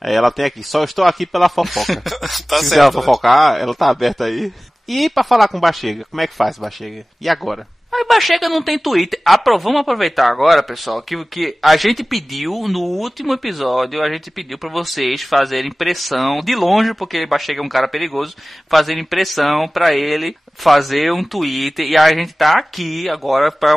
eh, ela tem aqui, só estou aqui pela fofoca. Tá Se quiser certo. fofocar, ela tá aberta aí. E pra falar com Bachega, como é que faz, Bachega? E agora? Aí Bachega não tem Twitter. Apro, vamos aproveitar agora, pessoal, que, que a gente pediu no último episódio, a gente pediu pra vocês fazerem pressão de longe, porque Bachega é um cara perigoso, fazerem pressão pra ele fazer um Twitter e a gente tá aqui agora pra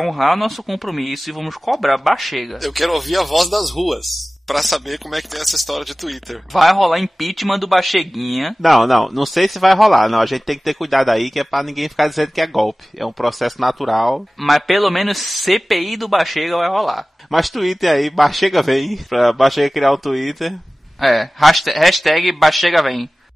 honrar nosso compromisso e vamos cobrar Bachega. Eu quero ouvir a voz das ruas pra saber como é que tem essa história de Twitter. Vai rolar impeachment do Bacheguinha. Não, não, não sei se vai rolar, não. A gente tem que ter cuidado aí, que é pra ninguém ficar dizendo que é golpe. É um processo natural. Mas pelo menos CPI do Bachega vai rolar. Mas Twitter aí, Bachega vem, pra Bachega criar o Twitter. É, hashtag, hashtag Bachega vem.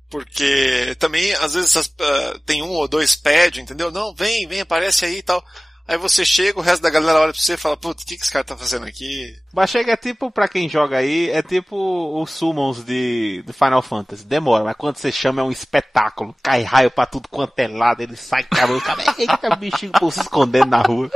Porque também, às vezes, ah, tem um ou dois pede, entendeu? Não, vem, vem, aparece aí e tal. Aí você chega, o resto da galera olha pra você e fala, putz, o que, que esse cara tá fazendo aqui? Bachega é tipo, pra quem joga aí, é tipo os summons de, de Final Fantasy. Demora, mas quando você chama é um espetáculo. Cai raio pra tudo quanto é lado, ele sai cabelo, cara, eita bichinho por se escondendo na rua.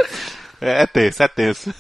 É, é tenso, é tenso.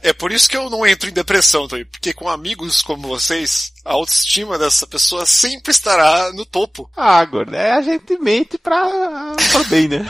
É por isso que eu não entro em depressão, Tony, porque com amigos como vocês, a autoestima dessa pessoa sempre estará no topo. Ah, agora, é a gente mente pra, pra bem, né?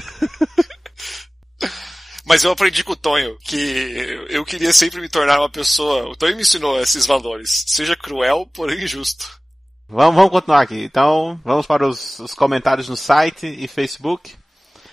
Mas eu aprendi com o Tonho que eu queria sempre me tornar uma pessoa. O Tonho me ensinou esses valores. Seja cruel, porém justo. Vamos, vamos continuar aqui. Então, vamos para os, os comentários no site e Facebook.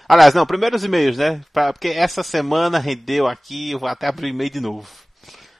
Aliás, não, primeiro os e-mails, né? Pra- porque essa semana rendeu aqui, eu vou até abrir o e-mail de novo.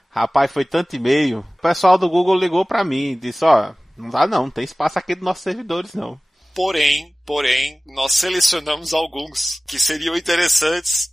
Rapaz, foi tanto e-mail. O pessoal do Google ligou pra mim e disse, ó, não dá não, não tem espaço aqui dos nossos servidores não. Porém, porém, nós selecionamos alguns que seriam interessantes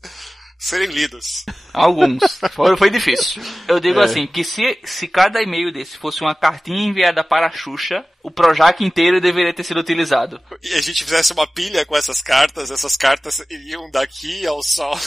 serem lidos. Alguns. Foi, foi difícil. Eu digo É. assim, que se, se cada e-mail desse fosse uma cartinha enviada para a Xuxa, o Projac inteiro deveria ter sido utilizado. E a gente fizesse uma pilha com essas cartas, essas cartas iriam daqui ao sol.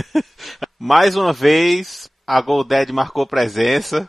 Mais uma vez, a GoDaddy marcou presença,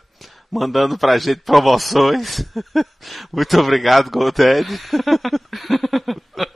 mandando pra gente promoções. Muito obrigado, GoDaddy.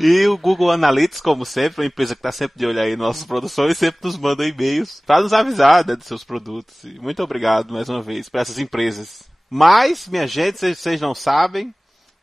e o Google Analytics, como sempre, uma empresa que está sempre de olho aí nas nossas produções, sempre nos manda e-mails para nos avisar né, dos seus produtos. E muito obrigado mais uma vez para essas empresas. Mas, minha gente, vocês- não sabem,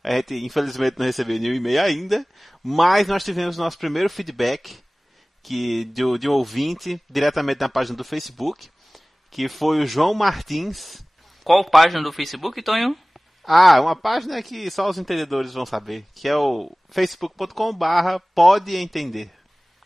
a gente infelizmente não recebeu nenhum e-mail ainda, mas nós tivemos nosso primeiro feedback que de, de um ouvinte diretamente na página do Facebook, que foi o João Martins. Qual página do Facebook, Tonho? Ah, uma página que só os entendedores vão saber, que é o facebook.com/barra pode entender.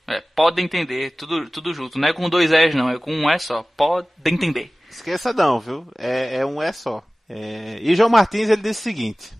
É, pode entender, tudo, tudo junto. Não é com dois S, não, é com um S só. Pode entender. Esqueça não, viu? É, é um é só. É, E João Martins ele disse o seguinte: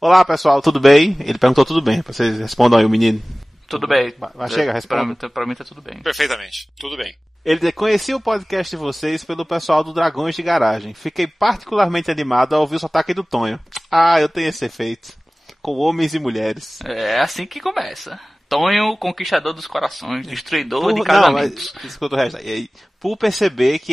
Olá pessoal, tudo bem? Ele perguntou tudo bem. Vocês respondam aí o menino. Tudo bem. Vai- vai, chega, pra, mim, tá- pra mim tá tudo bem. Perfeitamente. Tudo bem. Ele diz, conheci o podcast de vocês pelo pessoal do Dragões de Garagem. Fiquei particularmente animado ao ouvir o sotaque do Tonho. Ah, eu tenho esse efeito. Com homens e mulheres. É assim que começa. Tonho, conquistador dos corações, destruidor Por- de não, casamentos. mas, escuta o resto. E aí, Por perceber que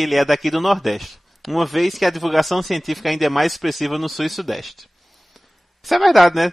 ele é daqui do Nordeste. Uma vez que a divulgação científica ainda é mais expressiva no Sul e Sudeste. Isso é verdade, né?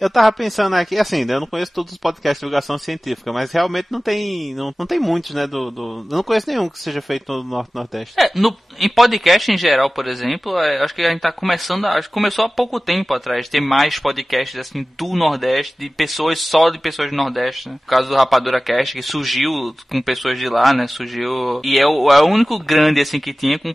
Eu tava pensando aqui, assim, né, eu não conheço todos os podcasts de divulgação científica, mas realmente não tem, não, não tem muitos, né, do, do- eu não conheço nenhum que seja feito no Norte Nordeste. É, no, em podcast em geral, por exemplo, é, acho que a gente tá começando, acho que começou há pouco tempo atrás, ter mais podcasts assim do Nordeste, de pessoas só de pessoas do Nordeste, né? No caso do Rapadura Cast, que surgiu com pessoas de lá, né? Surgiu. E é o, é o único grande assim que tinha com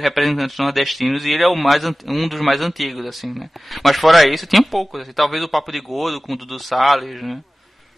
representantes nordestinos, e ele é o mais um dos mais antigos, assim, né? Mas fora isso, tinha poucos, assim, talvez o Papo de Gordo com o Dudu Salles, né?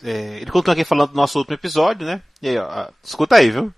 É, ele continua aqui falando do nosso último episódio, né? E aí, ó, escuta aí, viu?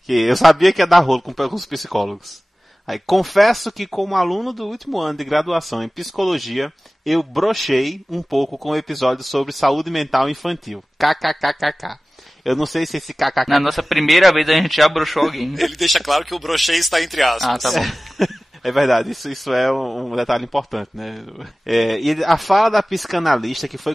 Que eu sabia que ia dar rolo com, com os psicólogos. Aí, confesso que como aluno do último ano de graduação em psicologia, eu brochei um pouco com o episódio sobre saúde mental infantil. KKKKK. Eu não sei se esse KKK... Na nossa primeira vez a gente já broxou alguém. Ele deixa claro que o brochê está entre aspas. Ah, tá bom. É verdade, isso, isso é um, detalhe importante, né? É, e a fala da psicanalista que foi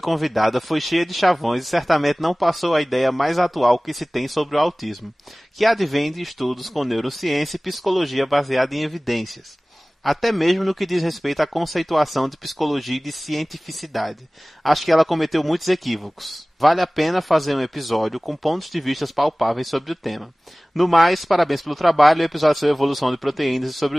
convidada foi cheia de chavões e certamente não passou a ideia mais atual que se tem sobre o autismo, que advém de estudos com neurociência e psicologia baseada em evidências. Até mesmo no que diz respeito à conceituação de psicologia e de cientificidade. Acho que ela cometeu muitos equívocos. Vale a pena fazer um episódio com pontos de vista palpáveis sobre o tema. No mais, parabéns pelo trabalho. O episódio sobre a evolução de proteínas e sobre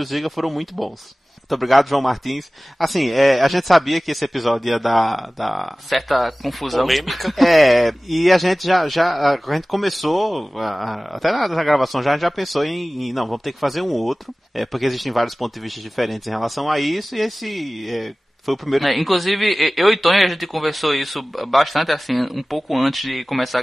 o Zika foram muito bons. Muito obrigado, João Martins. Assim, é, a gente sabia que esse episódio ia dar, dar Certa confusão. Polêmica. é, e a gente já, já a gente começou, a- a- até na, na gravação já, já pensou em, em, não, vamos ter que fazer um outro, é, porque existem vários pontos de vista diferentes em relação a isso, e esse é, foi o primeiro. É, inclusive, eu e Tonho, a gente conversou isso bastante, assim, um pouco antes de começar a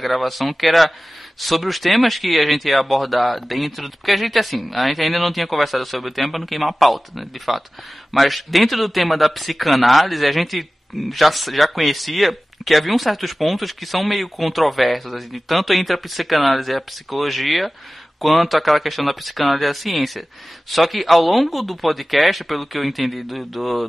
gravação, que era sobre os temas que a gente ia abordar dentro, porque a gente, assim, a gente ainda não tinha conversado sobre o tema para não queimar a pauta, né, de fato. Mas dentro do tema da psicanálise, a gente já, já conhecia que havia certos pontos que são meio controversos, assim, tanto entre a psicanálise e a psicologia, quanto aquela questão da psicanálise e da ciência. Só que ao longo do podcast, pelo que eu entendi do, do,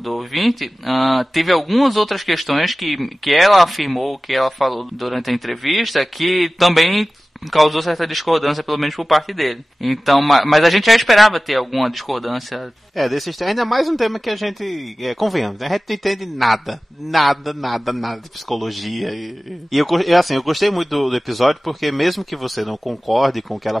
do ouvinte, ah, teve algumas outras questões que, que ela afirmou, que ela falou durante a entrevista, que também causou certa discordância, pelo menos por parte dele. Então, ma- mas a gente já esperava ter alguma discordância. É, desses ainda mais um tema que a gente, é, convenhamos, né? a gente não entende nada, nada, nada, nada de psicologia. E, e eu, assim, eu gostei muito do, do episódio porque mesmo que você não concorde com o que ela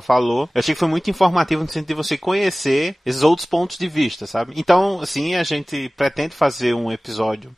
falou, eu achei que foi muito informativo no sentido de você conhecer esses outros pontos de vista, sabe? Então, assim, a gente pretende fazer um episódio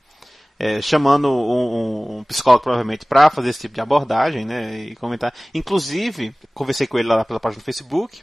é, chamando um, um- psicólogo provavelmente para fazer esse tipo de abordagem, né, e comentar. Inclusive, conversei com ele lá pela página do Facebook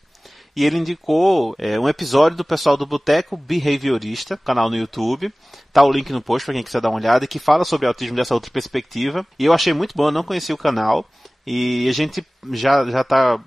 e ele indicou é, um episódio do pessoal do Boteco Behaviorista, canal no YouTube. Tá o link no post para quem quiser dar uma olhada, que fala sobre autismo dessa outra perspectiva. E eu achei muito bom, eu não conhecia o canal. E a gente já já está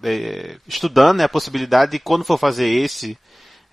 estudando né, a possibilidade de quando for fazer esse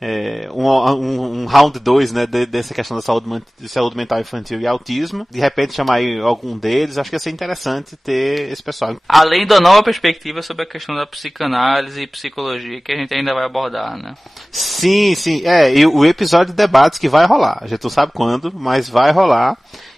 é, um, um, um round 2 né, de- dessa questão da saúde, de saúde mental infantil e autismo. De repente chamar algum deles, acho que ia ser interessante ter esse pessoal. Além da nova perspectiva sobre a questão da psicanálise e psicologia, que a gente ainda vai abordar, né? Sim, sim. É, e o episódio de debates que vai rolar. A gente não sabe quando, mas vai rolar.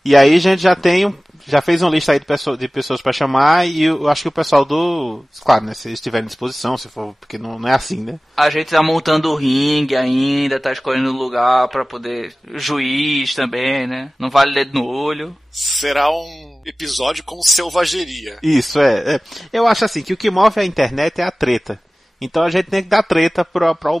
E aí a gente já tem um- já fez uma lista aí de, pessoa- de pessoas para chamar e eu acho que o pessoal do, claro, né, se eles estiverem à disposição, se for, porque não, não é assim, né? A gente tá montando o ringue ainda, tá escolhendo o lugar pra poder. Juiz também, né? Não vale dedo no olho. Será um episódio com selvageria. Isso é, é. Eu acho assim que o que move a internet é a treta. Então a gente tem que dar treta para o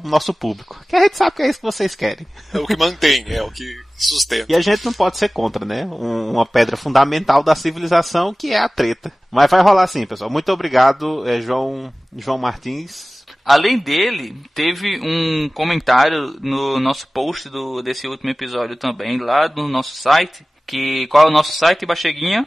nosso público. Que a gente sabe que é isso que vocês querem. É o que mantém, é o que sustenta. E a gente não pode ser contra, né? Um- uma pedra fundamental da civilização que é a treta. Mas vai rolar sim, pessoal. Muito obrigado, é, João, João Martins. Além dele, teve um comentário no nosso post do, desse último episódio também, lá no nosso site. Que, qual é o nosso site, Bacheguinha?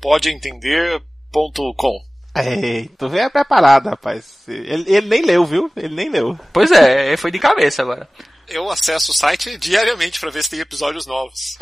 Podeentender.com Ei, tu veio preparado, rapaz. Ele, ele nem leu, viu? Ele nem leu. Pois é, foi de cabeça agora. Eu acesso o site diariamente para ver se tem episódios novos.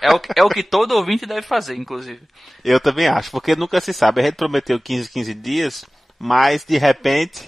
É, é o, que- é o que todo ouvinte deve fazer, inclusive. Eu também acho, porque nunca se sabe. A gente prometeu 15, 15 dias, mas de repente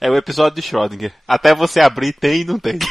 é o episódio de Schrödinger. Até você abrir, tem e não tem.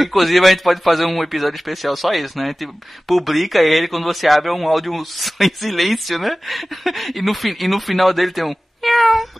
Inclusive, a gente pode fazer um episódio especial só isso, né? A gente publica ele quando você abre um áudio em silêncio, né? E no, fi- e no final dele tem um.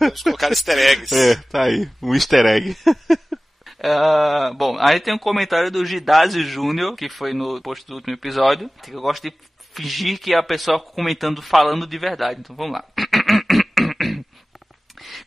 Vamos colocar easter eggs. É, tá aí. Um easter egg. Ah, bom, aí tem um comentário do Gidásio Júnior, que foi no post do último episódio. Eu gosto de fingir que é a pessoa comentando, falando de verdade. Então vamos lá.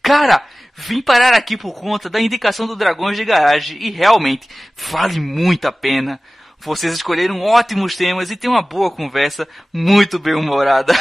Cara, vim parar aqui por conta da indicação do Dragões de Garagem e realmente vale muito a pena. Vocês escolheram ótimos temas e tem uma boa conversa, muito bem humorada.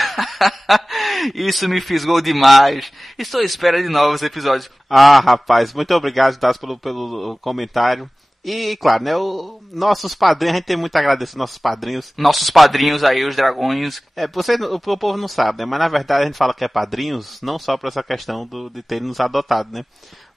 Isso me fisgou demais. Estou à espera de novos episódios. Ah, rapaz, muito obrigado, Das, pelo, pelo comentário. E, claro, né, o, nossos padrinhos, a gente tem muito a agradecer nossos padrinhos. Nossos padrinhos aí, os dragões. É, você, o, o povo não sabe, né, mas na verdade a gente fala que é padrinhos, não só por essa questão do, de terem nos adotado, né,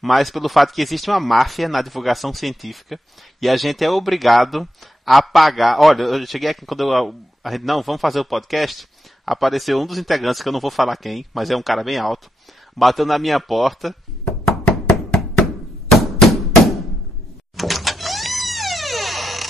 mas pelo fato que existe uma máfia na divulgação científica e a gente é obrigado a pagar. Olha, eu cheguei aqui quando eu, a gente, não, vamos fazer o podcast, apareceu um dos integrantes, que eu não vou falar quem, mas é um cara bem alto, bateu na minha porta,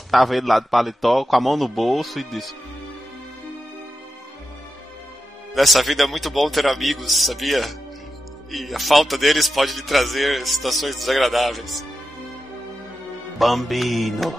Tava ele lá do paletó, com a mão no bolso e disse: Nessa vida é muito bom ter amigos, sabia? E a falta deles pode lhe trazer situações desagradáveis. Bambino.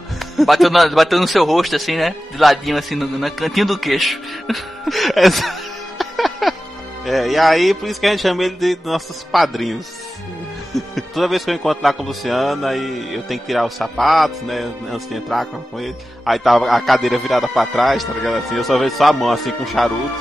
Bateu, na- bateu no seu rosto, assim, né? De ladinho, assim, no, no cantinho do queixo. É, e aí, por isso que a gente chama ele de nossos padrinhos. Toda vez que eu encontro lá com o Luciano, aí eu tenho que tirar os sapatos, né? Antes de entrar com com ele. Aí tava a cadeira virada pra trás, tá ligado? Assim, eu só vejo só a mão assim com charuto.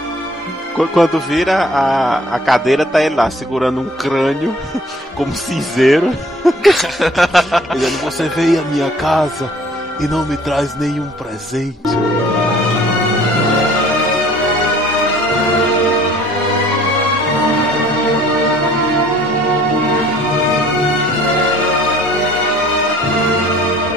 Qu- Quando vira a, a cadeira, tá ele lá segurando um crânio, como cinzeiro. Dizendo: Você veio à minha casa e não me traz nenhum presente.